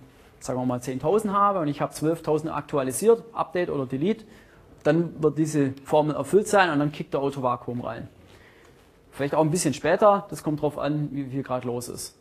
sagen wir mal 10.000 habe und ich habe 12.000 aktualisiert, Update oder Delete, dann wird diese Formel erfüllt sein und dann kickt der Autovakuum rein. Vielleicht auch ein bisschen später, das kommt darauf an, wie viel gerade los ist.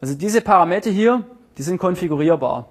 Also diese Parameter hier, die sind konfigurierbar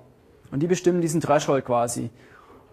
und die bestimmen diesen Threshold quasi.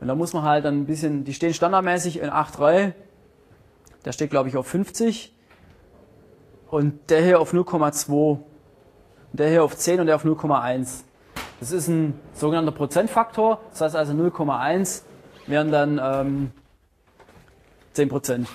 Und da muss man halt dann ein bisschen, die stehen standardmäßig in 8.3, der steht glaube ich auf 50 und der hier auf 0,2, der hier auf 10 und der auf 0,1. Das ist ein sogenannter Prozentfaktor, das heißt also 0,1 wären dann ähm, 10 Prozent.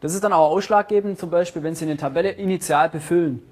Das ist dann auch ausschlaggebend, zum Beispiel, wenn Sie eine Tabelle initial befüllen.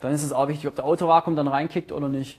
Dann ist es auch wichtig, ob der Autovakuum dann reinkickt oder nicht.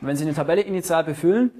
Wenn Sie eine Tabelle initial befüllen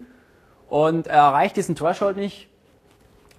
und er erreicht diesen Threshold nicht,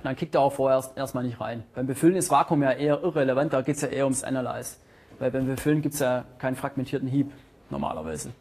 dann kickt er auch vorerst erstmal nicht rein. Beim Befüllen ist Vakuum ja eher irrelevant, da geht es ja eher ums Analyze. Weil beim Befüllen gibt es ja keinen fragmentierten Heap normalerweise.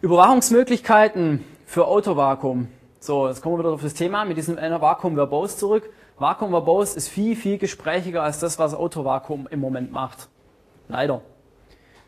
Überwachungsmöglichkeiten für Autovakuum. So, jetzt kommen wir wieder auf das Thema mit diesem Vakuum Verbose zurück. Vakuum Verbose ist viel, viel gesprächiger als das, was Autovakuum im Moment macht. Leider.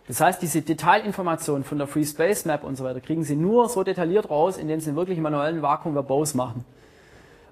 Das heißt, diese Detailinformationen von der Free Space Map und so weiter kriegen Sie nur so detailliert raus, indem Sie wirklich manuellen Vakuum Verbose machen.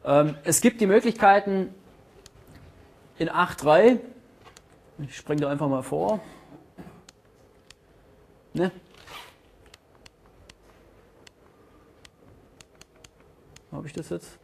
Ähm, es gibt die Möglichkeiten in 8.3, ich springe da einfach mal vor, ne? Habe ich das jetzt?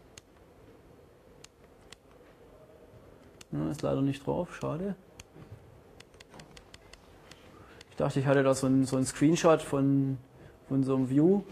Ja, ist leider nicht drauf, schade. Dachte, ich hatte da so einen, so einen Screenshot von, von so einem View.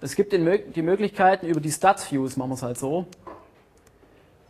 Es gibt die Möglichkeiten über die Stat-Views, machen wir es halt so.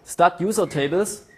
Stat-User-Tables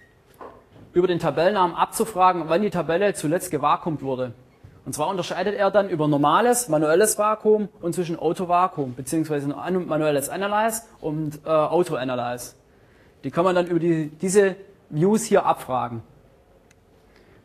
über den Tabellennamen abzufragen, wann die Tabelle zuletzt gevakuumt wurde. Und zwar unterscheidet er dann über normales, manuelles Vakuum und zwischen Auto-Vakuum, beziehungsweise manuelles Analyze und äh, Auto-Analyze. Die kann man dann über die, diese Views hier abfragen.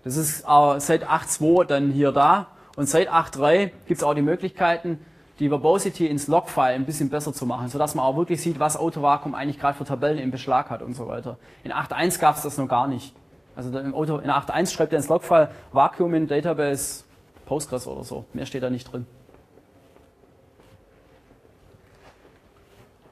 Das ist äh, seit 8.2 dann hier da. Und seit 8.3 gibt es auch die Möglichkeiten, die Verbosity ins Logfile ein bisschen besser zu machen, sodass man auch wirklich sieht, was Autovakuum eigentlich gerade für Tabellen im Beschlag hat und so weiter. In 8.1 gab es das noch gar nicht. Also in 8.1 schreibt er ins Logfile Vacuum in Database Postgres oder so. Mehr steht da nicht drin.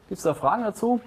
Gibt es da Fragen dazu?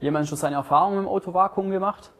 Jemand schon seine Erfahrungen im Autovakuum gemacht?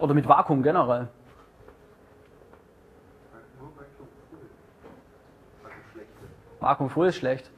Oder mit Vakuum generell? Vakuum Full ist schlecht.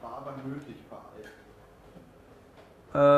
War aber nötig bei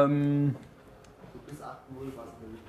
Ähm, So bis 8.0 war es nötig.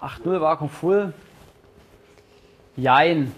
8.0 Vakuum Full. Jein.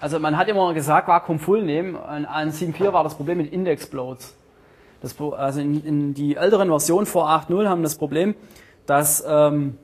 Also man hat immer gesagt, Vakuum Full nehmen. An, an 7.4 war das Problem mit Index-Bloats. Das, also in, in die älteren Versionen vor 8.0 haben das Problem, dass ähm,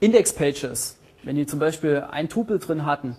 Index-Pages, wenn die zum Beispiel ein Tupel drin hatten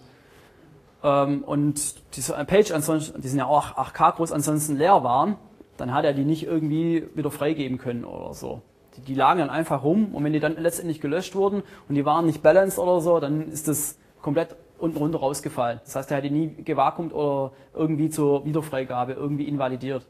ähm, und diese Page ansonsten, die sind ja auch 8K groß, ansonsten leer waren, dann hat er die nicht irgendwie wieder freigeben können oder so. Die, die lagen dann einfach rum und wenn die dann letztendlich gelöscht wurden und die waren nicht balanced oder so, dann ist das komplett unten runter rausgefallen. Das heißt, er hätte nie gevakuumt oder irgendwie zur Wiederfreigabe irgendwie invalidiert.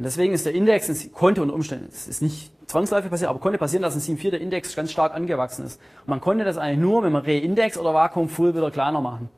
Und deswegen ist der Index, konnte unter Umständen, es ist nicht zwangsläufig passiert, aber konnte passieren, dass ein 7.4 der Index ganz stark angewachsen ist. Und man konnte das eigentlich nur, wenn man Re-Index oder Vakuum Full wieder kleiner machen.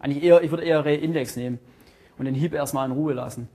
Eigentlich eher, ich würde eher Re-Index nehmen und den Heap erstmal in Ruhe lassen.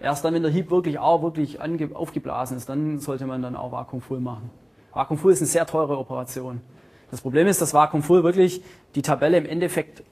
Erst dann, wenn der Heap wirklich auch wirklich aufgeblasen ist, dann sollte man dann auch Vakuum Full machen. Vakuum Full ist eine sehr teure Operation. Das Problem ist, dass Vakuum Full wirklich die Tabelle im Endeffekt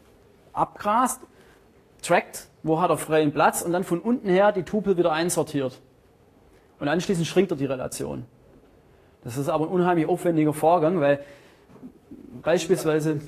abgrast, trackt, wo hat er freien Platz und dann von unten her die Tupel wieder einsortiert. Und anschließend schrinkt er die Relation. Das ist aber ein unheimlich aufwendiger Vorgang, weil beispielsweise,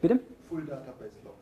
bitte? Full Database Log.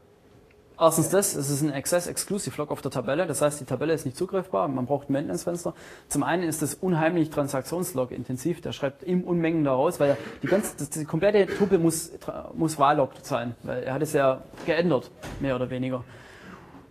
Erstens das, es ist ein Access Exclusive Log auf der Tabelle, das heißt, die Tabelle ist nicht zugriffbar, man braucht ein Maintenance-Fenster. Zum einen ist das unheimlich Transaktionslog intensiv, der schreibt im Unmengen daraus, weil die ganze, die komplette Tupel muss, muss wahllogged sein, weil er hat es ja geändert, mehr oder weniger.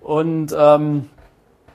Und ähm,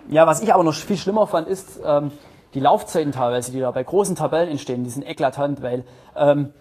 ja, was ich aber noch viel schlimmer fand, ist ähm, die Laufzeiten teilweise, die da bei großen Tabellen entstehen, die sind eklatant, weil ähm,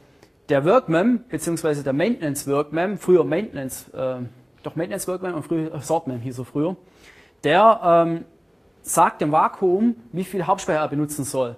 der Workmem, beziehungsweise der Maintenance Workmem, früher Maintenance, äh, doch Maintenance Workmem und früher Sortmem hieß er früher, der ähm, sagt dem Vakuum, wie viel Hauptspeicher er benutzen soll.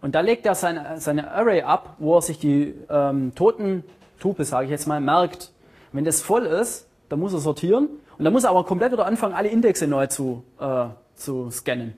Und da legt er seine, seine Array ab, wo er sich die ähm, toten Tupel, sage ich jetzt mal, merkt. Wenn das voll ist, dann muss er sortieren und dann muss er aber komplett wieder anfangen, alle Indexe neu zu, äh, zu scannen.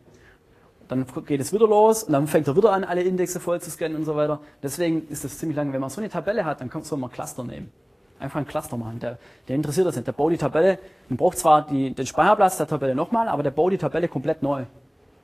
Dann geht es wieder los und dann fängt er wieder an, alle Indexe voll zu scannen und so weiter. Deswegen ist das ziemlich lang. Wenn man so eine Tabelle hat, dann soll man Cluster nehmen. Einfach ein Cluster machen. Der, der interessiert das nicht. Der baut die Tabelle, man braucht zwar die, den Speicherplatz der Tabelle nochmal, aber der baut die Tabelle komplett neu.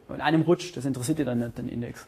In einem Rutsch, das interessiert dir dann nicht, den Index.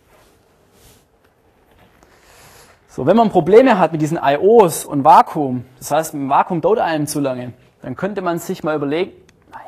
So, wenn man Probleme hat mit diesen IOs und Vakuum, das heißt, im Vakuum dauert einem zu lange, dann könnte man sich mal überlegen,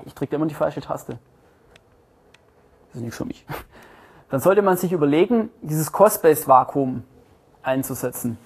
ich drücke immer die falsche Taste. Das ist nichts für mich. Dann sollte man sich überlegen, dieses Cost-Based Vakuum einzusetzen.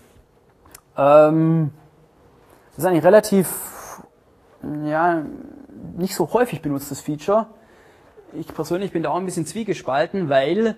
Ähm, das ist eigentlich relativ, ja, nicht so häufig benutztes Feature. Ich persönlich bin da auch ein bisschen zwiegespalten, weil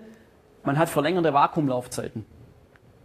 man hat verlängerte Vakuumlaufzeiten.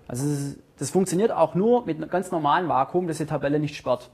Also das funktioniert auch nur mit einem ganz normalen Vakuum, das die Tabelle nicht sperrt.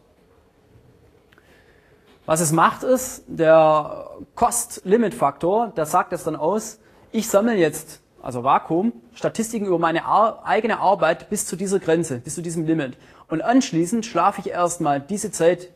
Was es macht ist, der Cost-Limit-Faktor, der sagt es dann aus, ich sammle jetzt, also Vakuum, Statistiken über meine Ar eigene Arbeit bis zu dieser Grenze, bis zu diesem Limit. Und anschließend schlafe ich erstmal diese Zeit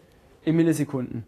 in Millisekunden.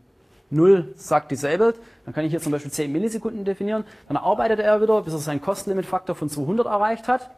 Null sagt disabled, dann kann ich hier zum Beispiel 10 Millisekunden definieren, dann arbeitet er wieder, bis er seinen Cost-Limit-Faktor von 200 erreicht hat,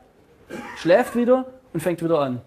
schläft wieder und fängt wieder an.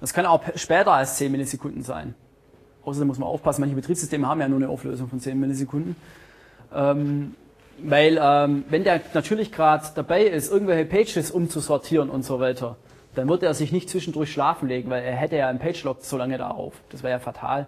Das kann auch später als 10 Millisekunden sein. Außerdem muss man aufpassen, manche Betriebssysteme haben ja nur eine Auflösung von 10 Millisekunden. Ähm, weil ähm, wenn der natürlich gerade dabei ist, irgendwelche Pages umzusortieren und so weiter, dann wird er sich nicht zwischendurch schlafen legen, weil er hätte ja ein Pagelog so lange darauf. Das wäre ja fatal.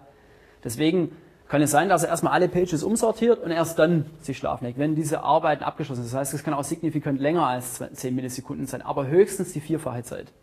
Deswegen kann es sein, dass er erstmal alle Pages umsortiert und erst dann sich schlafen legt, wenn diese Arbeiten abgeschlossen sind. Das heißt, es kann auch signifikant länger als 10 Millisekunden sein, aber höchstens die vierfache Zeit.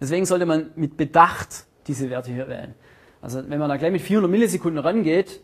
Deswegen sollte man mit Bedacht diese Werte hier wählen. Also wenn man da gleich mit 400 Millisekunden rangeht,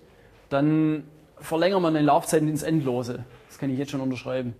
dann verlängert man den Laufzeiten ins Endlose. Das kann ich jetzt schon unterschreiben.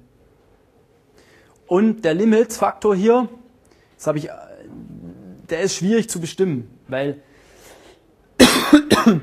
Und der Limits-Faktor hier, das habe ich, der ist schwierig zu bestimmen, weil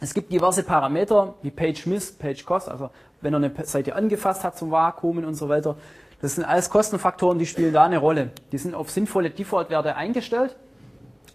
es gibt diverse Parameter wie Page Miss, Page Cost, also wenn er eine Seite angefasst hat zum Vakuumen und so weiter. Das sind alles Kostenfaktoren, die spielen da eine Rolle. Die sind auf sinnvolle Default-Werte eingestellt.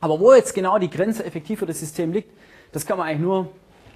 Aber wo jetzt genau die Grenze effektiv für das System liegt, das kann man eigentlich nur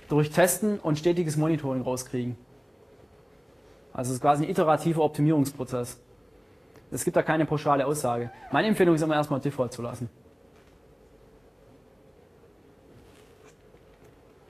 durch Testen und stetiges Monitoring rauskriegen. Also es ist quasi ein iterativer Optimierungsprozess. Es gibt da keine pauschale Aussage. Meine Empfehlung ist immer erstmal Default zu lassen.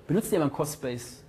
Benutzt jemand Cost-Space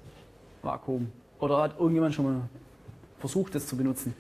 Vakuum? Oder hat irgendjemand schon mal versucht, das zu benutzen?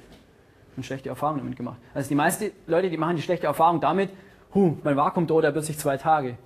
Und schlechte Erfahrungen damit gemacht? Also die meisten Leute, die machen die schlechte Erfahrung damit, huh, mein Vakuum dauert ja plötzlich zwei Tage.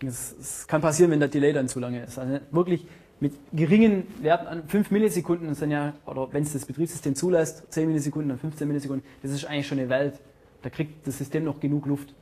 Das, das, kann passieren, wenn der Delay dann zu lange ist. Also wirklich mit geringen Werten an 5 Millisekunden sind ja, oder wenn es das Betriebssystem zulässt, 10 Millisekunden, dann 15 Millisekunden, das ist eigentlich schon eine Welt. Da kriegt das System noch genug Luft.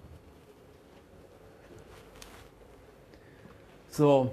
So.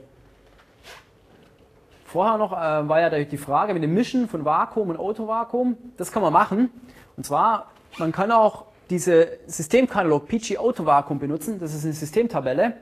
Vorher noch äh, war ja die Frage mit dem Mischen von Vakuum und Autovakuum. Das kann man machen. Und zwar, man kann auch diese Systemkatalog PG Auto Vacuum benutzen. Das ist eine Systemtabelle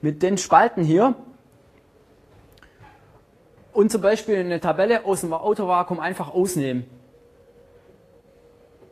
mit den Spalten hier. Und zum Beispiel eine Tabelle aus dem Autovakuum einfach ausnehmen.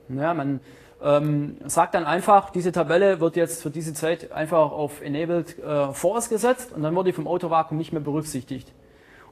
Ja, man ähm, sagt dann einfach, diese Tabelle wird jetzt für diese Zeit einfach auf Enabled äh, Force gesetzt und dann wird die vom Autovakuum nicht mehr berücksichtigt.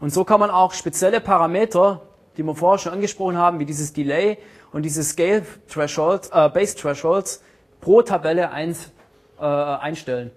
Und so kann man auch spezielle Parameter, die wir vorher schon angesprochen haben, wie dieses Delay und diese Scale Thresholds, äh, Base Thresholds pro Tabelle eins, äh, einstellen.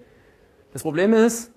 Das Problem ist,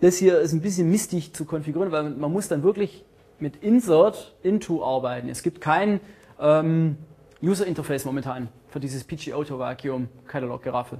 das hier ist ein bisschen mistig zu konfigurieren, weil man muss dann wirklich mit Insert into arbeiten. Es gibt kein ähm, User Interface momentan für dieses PG Auto Vacuum Catalog Geraffel.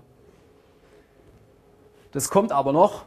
Das kommt aber noch,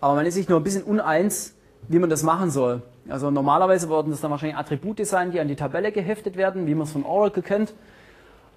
aber man ist sich nur ein bisschen uneins, wie man das machen soll. Also normalerweise würden das dann wahrscheinlich Attribute sein, die an die Tabelle geheftet werden, wie man es von Oracle kennt.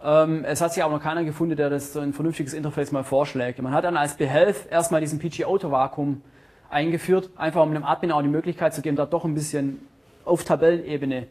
Ähm, es hat sich aber noch keiner gefunden, der das so ein vernünftiges Interface mal vorschlägt. Man hat dann als Behelf erstmal diesen PG Auto Vakuum eingeführt, einfach um dem Admin auch die Möglichkeit zu geben, da doch ein bisschen auf Tabellenebene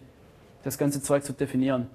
das ganze Zeug zu definieren.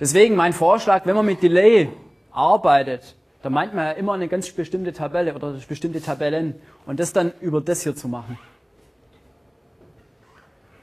Deswegen mein Vorschlag, wenn man mit Delay arbeitet, dann meint man ja immer eine ganz bestimmte Tabelle oder bestimmte Tabellen und das dann über das hier zu machen.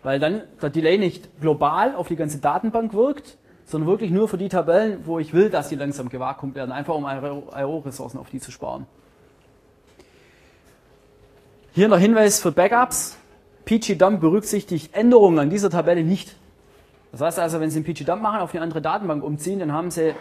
Weil dann der Delay nicht global auf die ganze Datenbank wirkt, sondern wirklich nur für die Tabellen, wo ich will, dass die langsam gevakuumt werden, einfach um IO-Ressourcen auf die zu sparen. Hier noch Hinweis für Backups. PG-Dump berücksichtigt Änderungen an dieser Tabelle nicht. Das heißt also, wenn Sie einen PG-Dump machen, auf eine andere Datenbank umziehen, dann haben Sie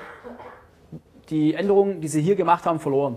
die Änderungen, die Sie hier gemacht haben, verloren.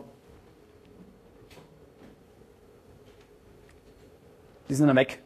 Die sind dann weg.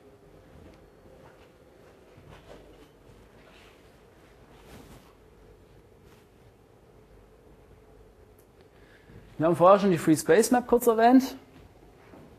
Wir haben vorher schon die Free Space Map kurz erwähnt.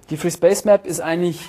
Die Free Space Map ist eigentlich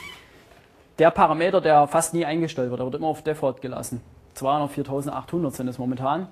der Parameter, der fast nie eingestellt wird. Der wird immer auf Default gelassen. 204.800 sind es momentan.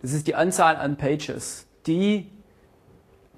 Das ist die Anzahl an Pages, die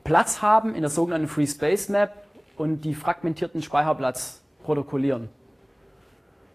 Platz haben in der sogenannten Free Space Map und die fragmentierten Speicherplatz protokollieren.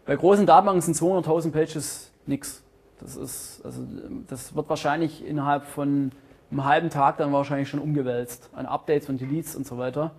Bei großen Datenbanken sind 200.000 Pages nichts. Das ist, also, das wird wahrscheinlich innerhalb von einem halben Tag dann wahrscheinlich schon umgewälzt an Updates und Deletes und so weiter.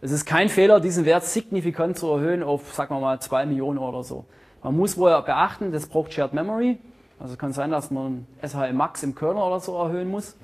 Es ist kein Fehler, diesen Wert signifikant zu erhöhen auf, sagen wir mal, 2 Millionen oder so. Man muss wohl beachten, das braucht Shared Memory. Also es kann sein, dass man SHL Max im Kernel oder so erhöhen muss.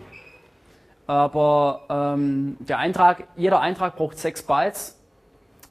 Aber ähm, der Eintrag, jeder Eintrag braucht 6 Bytes.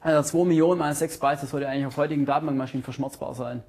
Also 2 Millionen mal 6 Bytes, das sollte eigentlich auf heutigen Datenbankmaschinen verschmerzbar sein.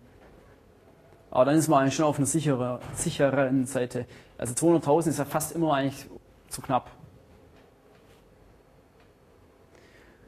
Aber dann ist man eigentlich schon auf einer sichere, sicheren Seite. Also 200.000 ist ja fast immer eigentlich zu knapp.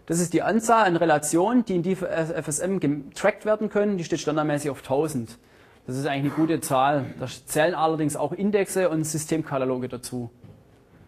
Das ist die Anzahl an Relationen, die in die FSM getrackt werden können. Die steht standardmäßig auf 1000. Das ist eigentlich eine gute Zahl. Da zählen allerdings auch Indexe und Systemkataloge dazu.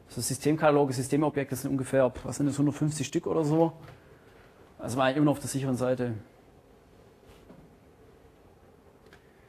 Also Systemkataloge, Systemobjekte sind ungefähr, was sind das, 150 Stück oder so. Also war eigentlich immer noch auf der sicheren Seite.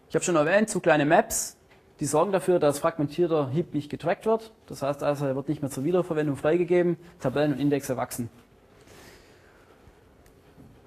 Ich habe schon erwähnt, zu kleine Maps, die sorgen dafür, dass fragmentierter Heap nicht getrackt wird. Das heißt also, er wird nicht mehr zur Wiederverwendung freigegeben. Tabellen und Indexe wachsen.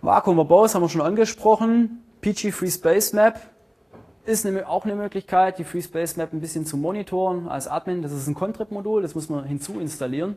Vakuum Verbos haben wir schon angesprochen. PG Free Space Map ist auch eine Möglichkeit, die Free Space Map ein bisschen zu monitoren als Admin. Das ist ein Contrib-Modul, das muss man hinzu installieren.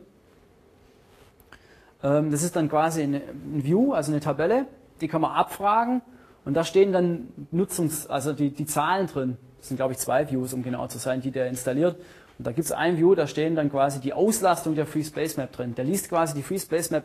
Ähm, das ist dann quasi ein View, also eine Tabelle, die kann man abfragen und da stehen dann Nutzungs-, also die, die Zahlen drin. Das sind, glaube ich, zwei Views, um genau zu sein, die der installiert. Und da gibt es ein View, da stehen dann quasi die Auslastung der Free Space Map drin. Der liest quasi die Free Space Map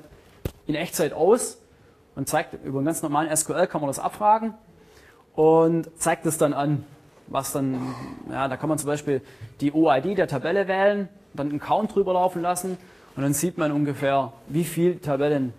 in Echtzeit aus und zeigt, über einen ganz normalen SQL kann man das abfragen und zeigt es dann an. Was dann, ja, da kann man zum Beispiel die OID der Tabelle wählen, dann einen Count drüber laufen lassen und dann sieht man ungefähr, wie viel Tabellen,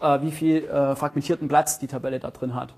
äh, wie viel äh, fragmentierten Platz die Tabelle da drin hat.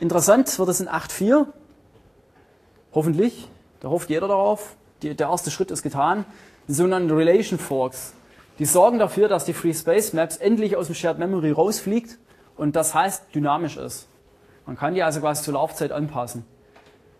Interessant wird es in 8.4. Hoffentlich. Da hofft jeder darauf. Die, der erste Schritt ist getan. Die sogenannten Relation Forks. Die sorgen dafür, dass die Free Space Maps endlich aus dem Shared Memory rausfliegt und das heißt dynamisch ist. Man kann die also quasi zur Laufzeit anpassen.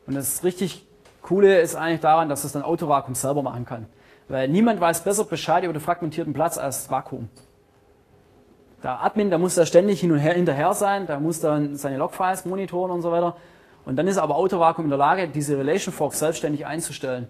Und das richtig Coole ist eigentlich daran, dass es dann Autovakuum selber machen kann. Weil niemand weiß besser Bescheid über den fragmentierten Platz als Vakuum. Der Admin, der muss da ständig hin und her hinterher sein, der muss dann seine Logfiles monitoren und so weiter. Und dann ist aber Autovakuum in der Lage, diese Relation Fork selbstständig einzustellen.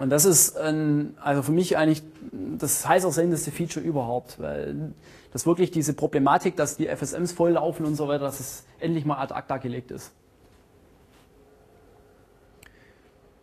Und das ist ein, also für mich eigentlich das heiß ersehnendste Feature überhaupt, weil das wirklich diese Problematik, dass die FSMs volllaufen und so weiter, dass es endlich mal ad acta gelegt ist.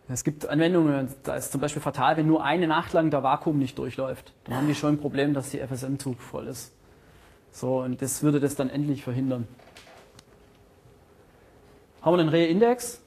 Es gibt Anwendungen, da ist zum Beispiel fatal, wenn nur eine Nacht lang der Vakuum nicht durchläuft. Dann haben die schon ein Problem, dass die FSM-Zug voll ist. So, und das würde das dann endlich verhindern. Haben wir den Re-Index?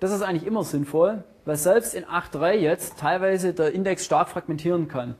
Das ist eigentlich immer sinnvoll, weil selbst in 8.3 jetzt teilweise der Index stark fragmentieren kann.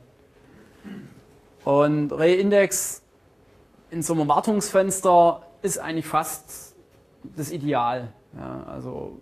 Und Re-Index in so einem Wartungsfenster ist eigentlich fast das Ideal. Ja, also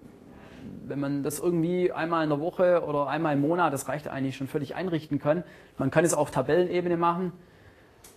wenn man das irgendwie einmal in der Woche oder einmal im Monat, das reicht eigentlich schon völlig einrichten kann. Man kann es auf Tabellenebene machen.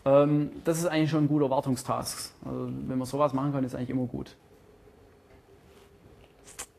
Ähm, das ist eigentlich schon ein guter Wartungstask. Also wenn man sowas machen kann, ist eigentlich immer gut.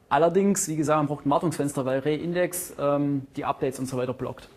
Allerdings, wie gesagt, man braucht ein Wartungsfenster, weil Re-Index ähm, die Updates und so weiter blockt.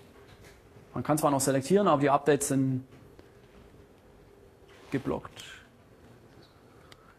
Man kann zwar noch selektieren, aber die Updates sind geblockt.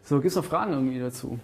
So, gibt es noch Fragen irgendwie dazu?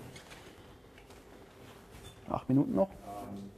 Acht Minuten noch. Ähm,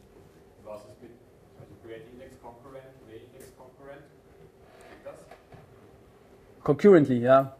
was ist mit also Create Index Concurrent, Create Index Concurrent? Concurrently, ja.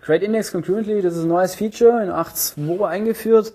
Create Index Concurrently, das ist ein neues Feature in 8.2 eingeführt.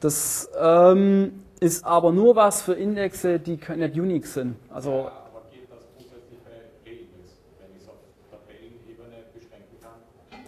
Das ähm, ist aber nur was für Indexe, die nicht unique sind. Also Ja, aber geht das grundsätzlich bei Re-Index, wenn ich es auf Tabellenebene beschränken kann?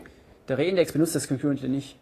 der Reindex benutzt das Concurrently nicht.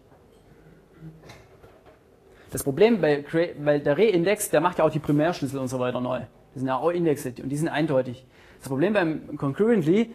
Das Problem bei weil der Reindex, der macht ja auch die Primärschlüssel und so weiter neu. Das sind ja auch Indexe und die sind eindeutig. Das Problem beim Concurrently,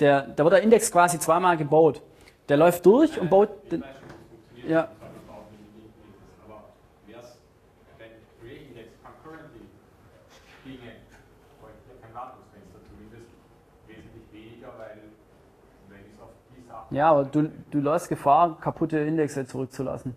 der, da wird der Index quasi zweimal gebaut. Der läuft durch und baut Ich den, Ja. Ja, aber du, du läufst Gefahr, kaputte Indexe zurückzulassen.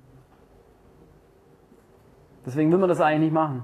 Deswegen will man das eigentlich nicht machen.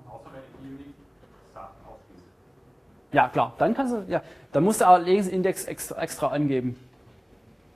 Ja, klar. Dann kannst du, ja, dann musst du allerdings den Index extra, extra angeben.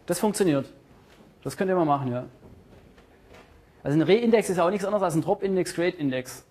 Das funktioniert. Das könnt ihr mal machen, ja. Also ein Re-Index ist ja auch nichts anderes als ein Drop-Index, Create-Index.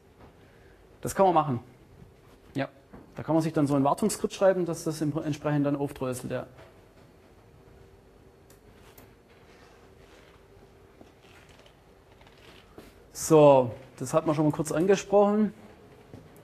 Das kann man machen. Ja. Da kann man sich dann so ein Wartungsskript schreiben, dass das entsprechend dann aufdröselt, ja. So, das hat man schon mal kurz angesprochen.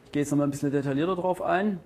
Ich gehe jetzt noch mal ein bisschen detaillierter drauf ein.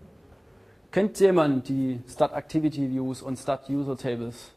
Kennt jemand die Stat Activity Views und Stat User Tables?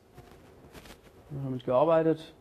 Haben wir damit gearbeitet?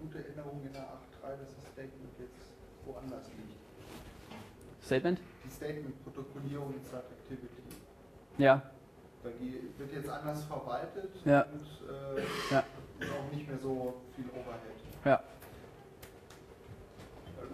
Gute Erinnerung in der 8.3, dass das Statement jetzt woanders liegt. Statement? Die Statement-Protokollierung in Start Activity. Ja. Weil die wird jetzt anders verwaltet Ja. und äh, Ja. auch nicht mehr so viel Overhead. Ja.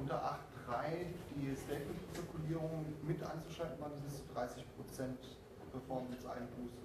Unter 8.3 die Statement-Protokollierung mit anzuschalten war, ist so 30% Performance-Einbuße.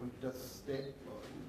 Und das,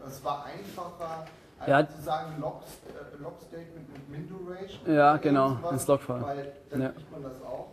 das war einfacher, Ja. einfach zu sagen, Log, äh, mit min duration. Ja, genau, irgendwas, ins Logfile. Weil dann Ja. kriegt man das auch.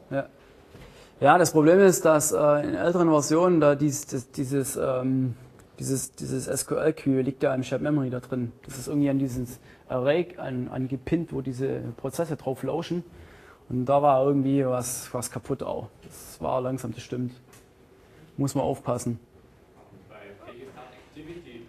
Ja, das Problem ist, dass äh, in älteren Versionen da dies, das, dieses, ähm, dieses, dieses SQL-Queue liegt ja im Shared Memory da drin. Das ist irgendwie an dieses Array an, angepinnt, wo diese Prozesse drauf lauschen. Und da war irgendwie was, was kaputt auch. Das war langsam, das stimmt. Muss man aufpassen. Bei Pagestart Activity,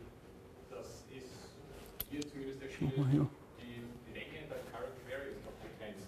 das ist hier zumindest erschien, hier. die Länge der Current Query ist noch begrenzt.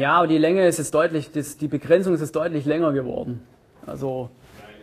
Ja, aber die Länge ist jetzt deutlich, die Begrenzung ist jetzt deutlich länger geworden. Also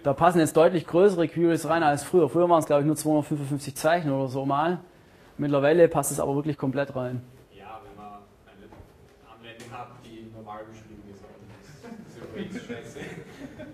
da passen jetzt deutlich größere Queries rein als früher. Früher waren es glaube ich nur 255 Zeichen oder so mal. Mittlerweile passt es aber wirklich komplett rein. Ja, wenn man eine Anwendung hat, die normal beschrieben ist, aber das Rates-Scheiße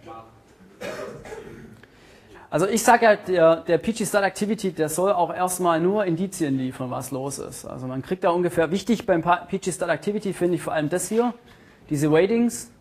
macht. Also ich sage ja, der, der PG Start Activity, der soll auch erstmal nur Indizien liefern, was los ist. Also man kriegt da ungefähr, wichtig beim PG Start Activity finde ich vor allem das hier, diese Weightings,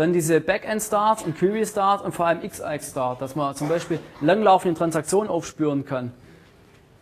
dann diese Backend Start und Query Start und vor allem XX Start, dass man zum Beispiel langlaufende Transaktionen aufspüren kann.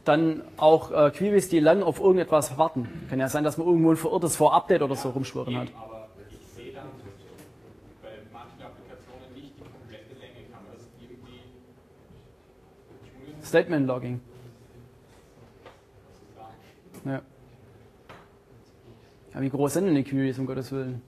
Dann auch äh, Queries, die lang auf irgendetwas warten. Kann ja sein, dass man irgendwo ein verirrtes Vor-Update oder so rumschwirren hat. Eben, aber ich sehe dann bei manchen Applikationen nicht die komplette Länge. Kann man das irgendwie. Entschuldigung, Statement Logging. Ja. ja wie groß sind denn die Queries, um Gottes Willen?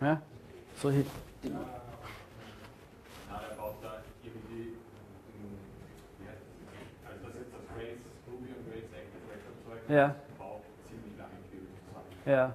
Ja? Solche Dinge. Ja, Ja.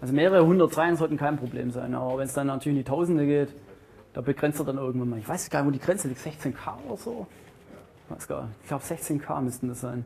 Also mehrere hundert Zeilen sollten kein Problem sein, aber wenn es dann natürlich in die Tausende geht, da begrenzt er dann irgendwann mal. Ich weiß gar nicht, wo die Grenze liegt, 16k oder so? Ich weiß gar nicht. Ich glaube 16k müssten das sein.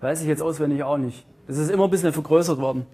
Weiß ich jetzt auswendig auch nicht. Das ist immer ein bisschen vergrößert worden.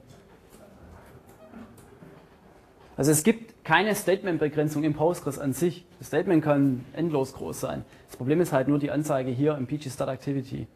Also es gibt keine Statement-Begrenzung im Postgres an sich. Das Statement kann endlos groß sein. Das Problem ist halt nur die Anzeige hier im PG Start Activity.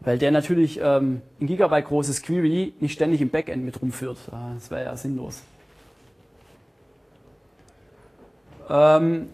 Weil der natürlich ähm, ein Gigabyte großes Query nicht ständig im Backend mit rumführt. Ah, Das wäre ja sinnlos. Ähm,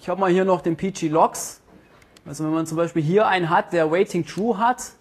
ich habe mal hier noch den PG Logs. Also wenn man zum Beispiel hier einen hat, der Waiting True hat,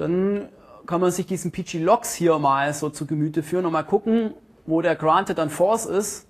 dann kann man sich diesen PG Logs hier mal so zu Gemüte führen und mal gucken, wo der Granted dann False ist.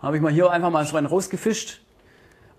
Habe ich mal hier einfach mal so einen rausgefischt.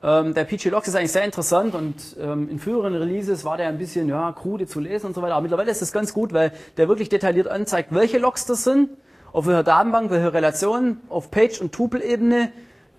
Ähm, der PG Logs ist eigentlich sehr interessant und ähm, in früheren Releases war der ein bisschen ja, krude zu lesen und so weiter. Aber mittlerweile ist das ganz gut, weil der wirklich detailliert anzeigt, welche Logs das sind, auf welcher Datenbank, welche Relationen, auf Page- und Tuple-Ebene.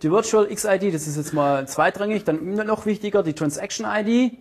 Die Virtual XID, das ist jetzt mal zweitrangig, dann noch wichtiger, die Transaction ID,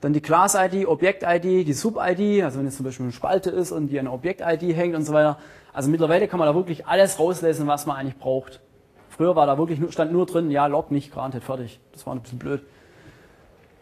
dann die Class ID, Objekt ID, die Sub ID, also wenn es zum Beispiel eine Spalte ist und die an Objekt ID hängt und so weiter. Also mittlerweile kann man da wirklich alles rauslesen, was man eigentlich braucht. Früher war da wirklich nur, stand nur drin, ja, Log nicht, granted, fertig. Das war ein bisschen blöd.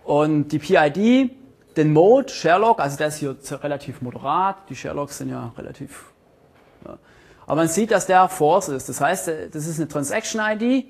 Und die PID, den Mode, Sherlock, also der ist hier relativ moderat, die Sherlocks sind ja relativ. Ja. Aber man sieht, dass der Force ist. Das heißt, das ist eine Transaction ID.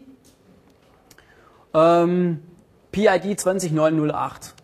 Ähm, PID 20908.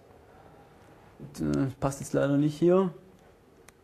Das passt jetzt leider nicht hier.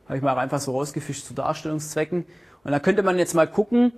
Habe ich mal einfach so rausgefischt zu Darstellungszwecken. Und da könnte man jetzt mal gucken,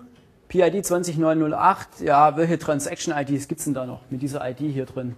PID 20908, ja, welche Transaction IDs gibt es denn da noch mit dieser ID hier drin?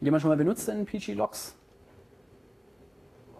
Jemand schon mal benutzt den PG Logs?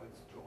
Als Join.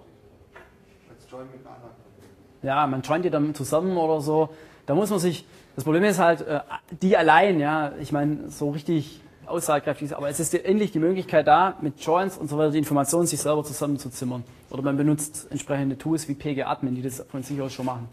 Als Join mit einer anderen. Ja, man joint die dann zusammen oder so. Da muss man sich, das Problem ist halt, äh, die allein, ja, ich meine, so richtig aussagekräftig ist, aber es ist endlich die Möglichkeit da, mit Joins und so weiter die Informationen sich selber zusammenzuzimmern. Oder man benutzt entsprechende Tools wie PG-Admin, die das von sich aus schon machen.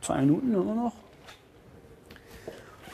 Zwei Minuten immer noch.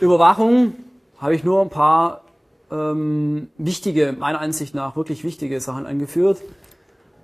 Überwachung habe ich nur ein paar ähm, wichtige, meiner Ansicht nach wirklich wichtige Sachen angeführt.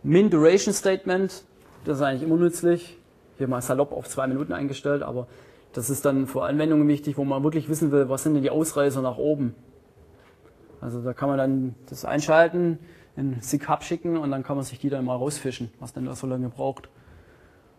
Min Duration Statement, das ist eigentlich immer nützlich. Hier mal salopp auf zwei Minuten eingestellt, aber das ist dann für Anwendungen wichtig, wo man wirklich wissen will, was sind denn die Ausreißer nach oben. Also da kann man dann das einschalten, in SIG Hub schicken und dann kann man sich die dann mal rausfischen, was denn da so lange braucht.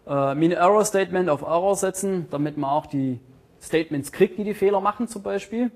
Äh, Min Error Statement auf Error setzen, damit man auch die Statements kriegt, die die Fehler machen zum Beispiel.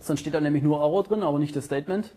Sonst steht da nämlich nur Error drin, aber nicht das Statement.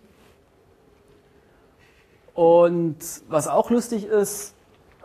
Und was auch lustig ist,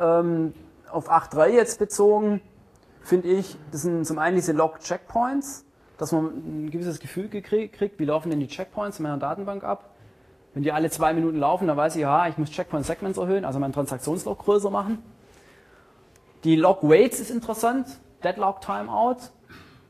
ähm, auf 8.3 jetzt bezogen, finde ich, das sind zum einen diese Log-Checkpoints, dass man ein gewisses Gefühl kriegt, wie laufen denn die Checkpoints in meiner Datenbank ab. Wenn die alle zwei Minuten laufen, dann weiß ich, ja, ich muss Checkpoint-Segments erhöhen, also meinen Transaktionslog größer machen. Die Log-Weights ist interessant, Deadlock-Timeout.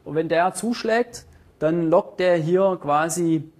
Und wenn der zuschlägt, dann loggt der hier quasi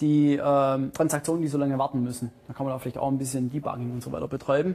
die ähm, Transaktionen, die so lange warten müssen. Da kann man da vielleicht auch ein bisschen Debugging und so weiter betreiben.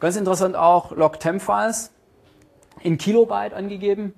Ganz interessant auch Log-Temp-Files in Kilobyte angegeben.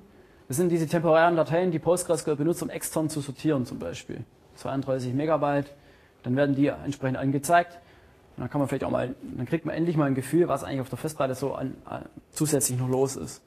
Das sind diese temporären Dateien, die PostgreSQL benutzt, um extern zu sortieren zum Beispiel. 32 Megabyte, dann werden die entsprechend angezeigt. Und dann kann man vielleicht auch mal, dann kriegt man endlich mal ein Gefühl, was eigentlich auf der Festplatte so an, an, zusätzlich noch los ist.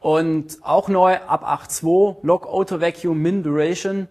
Und auch neu ab 8.2 Log Auto Vacuum Min Duration.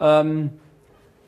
Ähm,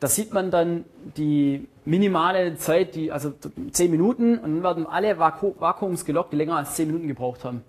da sieht man dann die minimale Zeit, die, also 10 Minuten, und dann werden alle Vaku Vakuums gelockt, die länger als 10 Minuten gebraucht haben.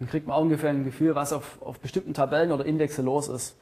Dann kriegt man auch ungefähr ein Gefühl, was auf, auf bestimmten Tabellen oder Indexe los ist.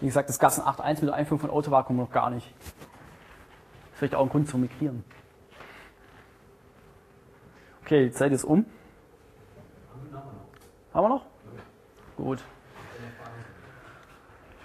Wie gesagt, das gab es in 8.1 mit der Einführung von Autovakuum noch gar nicht. Vielleicht auch ein Grund zu migrieren. Okay, die Zeit ist um. Haben wir noch? Gut. Haben wir,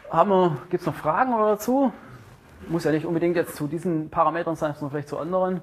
Gibt es noch Fragen oder dazu? Muss ja nicht unbedingt jetzt zu diesen Parametern sein, sondern vielleicht zu anderen.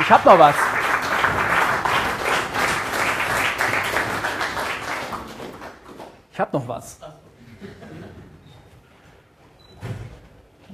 Ich habe noch was. Ich habe noch was.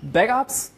Backups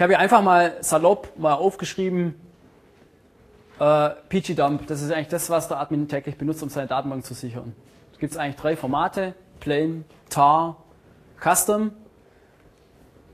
ich habe hier einfach mal salopp mal aufgeschrieben, äh, PG-Dump. Das ist eigentlich das, was der Admin täglich benutzt, um seine Datenbank zu sichern. Es gibt eigentlich drei Formate, Plain, Tar, Custom.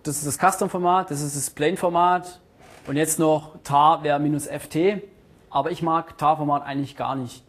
Das ist das Custom-Format, das ist das Plain-Format und jetzt noch tar wäre minus -ft, aber ich mag tar-Format eigentlich gar nicht.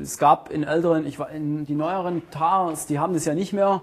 Es gab in älteren, ich war in die neueren TARs, die haben das ja nicht mehr,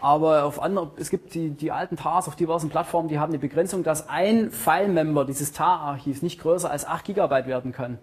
aber auf andere, es gibt die, die alten TARs auf diversen Plattformen, die haben die Begrenzung, dass ein File-Member dieses TAR-Archivs nicht größer als 8 GB werden kann.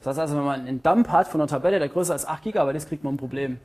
Das heißt also, wenn man einen Dump hat von einer Tabelle, der größer als 8 GB ist, kriegt man ein Problem.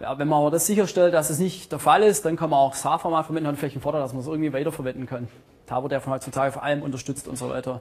Ja, wenn man aber das sicherstellt, dass es nicht der Fall ist, dann kann man auch SAR-Format verwenden, hat vielleicht einen Vorteil, dass man es irgendwie weiterverwenden kann. TAR wird ja von heutzutage vor allem unterstützt und so weiter.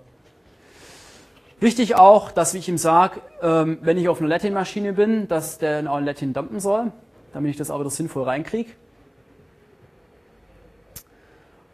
Wichtig auch, dass, wie ich ihm sage, ähm, wenn ich auf einer Latin-Maschine bin, dass der auch ein Latin dumpen soll, damit ich das auch wieder sinnvoll reinkriege.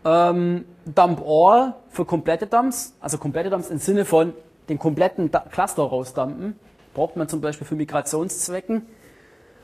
Ähm, Dump All für komplette Dumps, also komplette Dumps im Sinne von den kompletten Cluster rausdumpen, braucht man zum Beispiel für Migrationszwecken.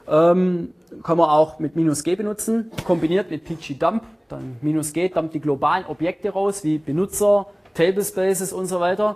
Ähm, kann man auch mit minus "-g" benutzen, kombiniert mit "-dump", dann minus "-g" dumpt die globalen Objekte raus, wie Benutzer, Tablespaces und so weiter.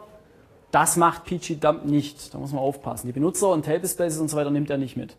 Das macht "-dump" nicht, da muss man aufpassen. Die Benutzer und Tablespaces und so weiter nimmt er nicht mit.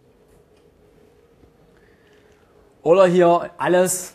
Oder hier alles,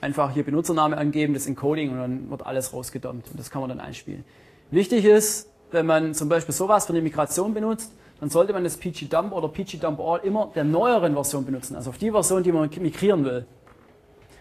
einfach hier Benutzername angeben, das Encoding und dann wird alles rausgedumpt und das kann man dann einspielen. Wichtig ist, wenn man zum Beispiel sowas für eine Migration benutzt, dann sollte man das pg-dump oder pg-dump-all immer der neueren Version benutzen, also auf die Version, die man migrieren will.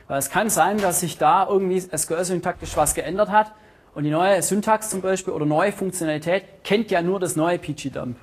Weil es kann sein, dass sich da irgendwie SQL-syntaktisch was geändert hat und die neue Syntax zum Beispiel oder neue Funktionalität kennt ja nur das neue pg-dump.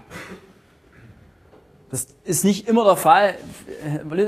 Das ist nicht immer der Fall.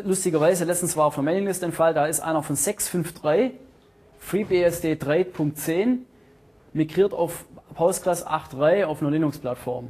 Lustigerweise, letztens war auf der Mailingliste ein Fall, da ist einer von 653, FreeBSD 3.10, migriert auf Postgres 8.3 auf einer Linux-Plattform.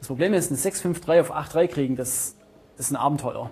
Das Problem ist, eine 653 auf 8.3 kriegen, das ist ein Abenteuer.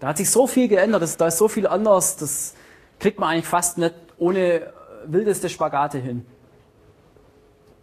Da hat sich so viel geändert, das, da ist so viel anders, das kriegt man eigentlich fast nicht ohne wildeste Spagate hin.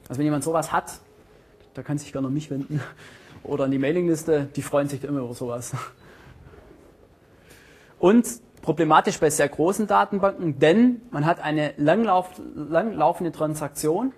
Also wenn jemand sowas hat, da kann sich gerne an mich wenden oder an die Mailingliste, die freuen sich immer über sowas. Und problematisch bei sehr großen Datenbanken, denn man hat eine langlauf, langlaufende Transaktion.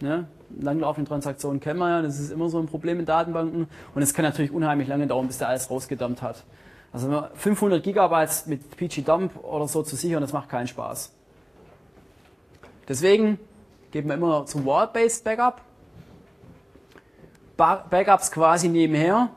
Ne? langlaufende Transaktionen kennen wir ja, das ist immer so ein Problem in Datenbanken und es kann natürlich unheimlich lange dauern, bis der alles rausgedumpt hat. Also 500 Gigabyte mit PG-Dump oder so zu sichern, das macht keinen Spaß. Deswegen geben wir immer zum Wall-Based Backup. Backups quasi nebenher.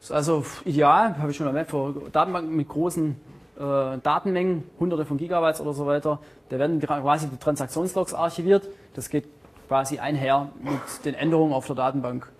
Ist also ideal, habe ich schon erwähnt, für Datenbanken mit großen äh, Datenmengen, hunderte von Gigabytes oder so weiter. Da werden quasi die Transaktionslogs archiviert. Das geht quasi einher mit den Änderungen auf der Datenbank.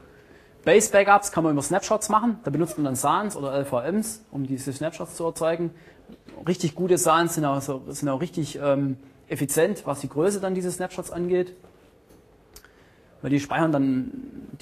Base Backups kann man über Snapshots machen. Da benutzt man dann SANs oder LVMs, um diese Snapshots zu erzeugen. Richtig gute SANs sind auch, sind auch richtig ähm, effizient, was die Größe dann dieses Snapshots angeht. Weil die speichern dann,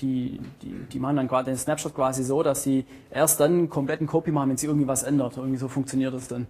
die, die, die machen dann quasi den Snapshot quasi so, dass sie erst dann einen kompletten Copy machen, wenn sie irgendwie was ändert. Irgendwie so funktioniert das dann.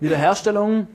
Wiederherstellung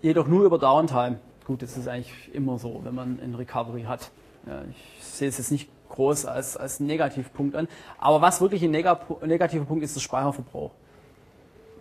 jedoch nur über Downtime. Gut, das ist eigentlich immer so, wenn man ein Recovery hat. Ja, ich sehe es jetzt nicht groß als, als Negativpunkt an. Aber was wirklich ein negativer Punkt ist, ist der Speicherverbrauch.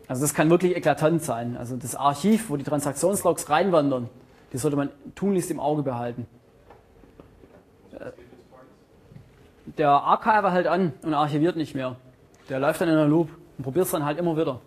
Also das kann wirklich eklatant sein. Also das Archiv, wo die Transaktionslogs reinwandern, das sollte man tunlichst im Auge behalten. Der Archiver hält an und archiviert nicht mehr. Der läuft dann in der Loop und probiert es dann halt immer wieder.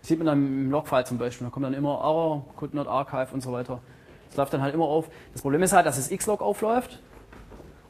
Das sieht man dann im Logfile zum Beispiel. Da kommt dann immer Error, could not archive und so weiter. Das läuft dann halt immer auf. Das Problem ist halt, dass das X-Log aufläuft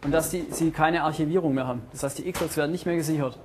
und dass die, sie keine Archivierung mehr haben. Das heißt, die X-Logs werden nicht mehr gesichert.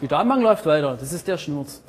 Die Datenbank läuft weiter, das ist der Schnurz.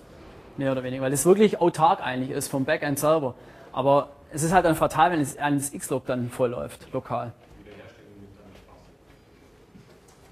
Mehr oder weniger, weil es wirklich autark eigentlich ist vom Backend selber. Aber es ist halt dann fatal, wenn das X-Log dann voll läuft, lokal.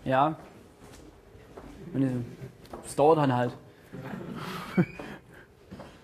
Ja. Es dauert dann halt.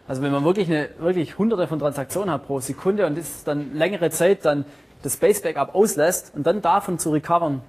Also wenn man wirklich, eine, wirklich hunderte von Transaktionen hat pro Sekunde und das dann längere Zeit dann das Base Backup auslässt und dann davon zu recovern,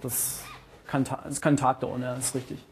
das kann, das kann einen Tag dauern, ja, das ist richtig.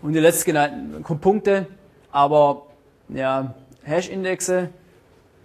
und die letztgenannten Punkte. Aber ja, Hash-Indexe,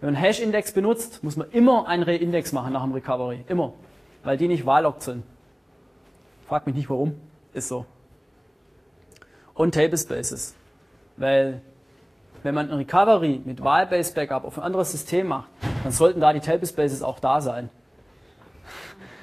wenn man Hash-Index benutzt, muss man immer einen Reindex machen nach dem Recovery. Immer. Weil die nicht wahllocked sind. Frag mich nicht warum. Ist so. Und Tablespaces. Weil wenn man ein Recovery mit Wahl-Based Backup auf ein anderes System macht, dann sollten da die Tablespaces auch da sein.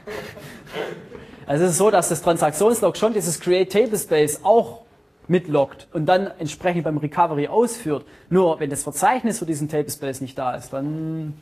Also es ist so, dass das Transaktionslog schon dieses Create Tablespace auch mitloggt und dann entsprechend beim Recovery ausführt. Nur wenn das Verzeichnis für diesen Tablespace nicht da ist, dann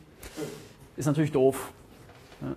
ist natürlich doof. Ja.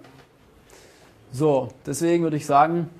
So, deswegen würde ich sagen,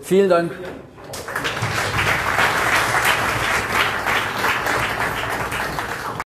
vielen Dank.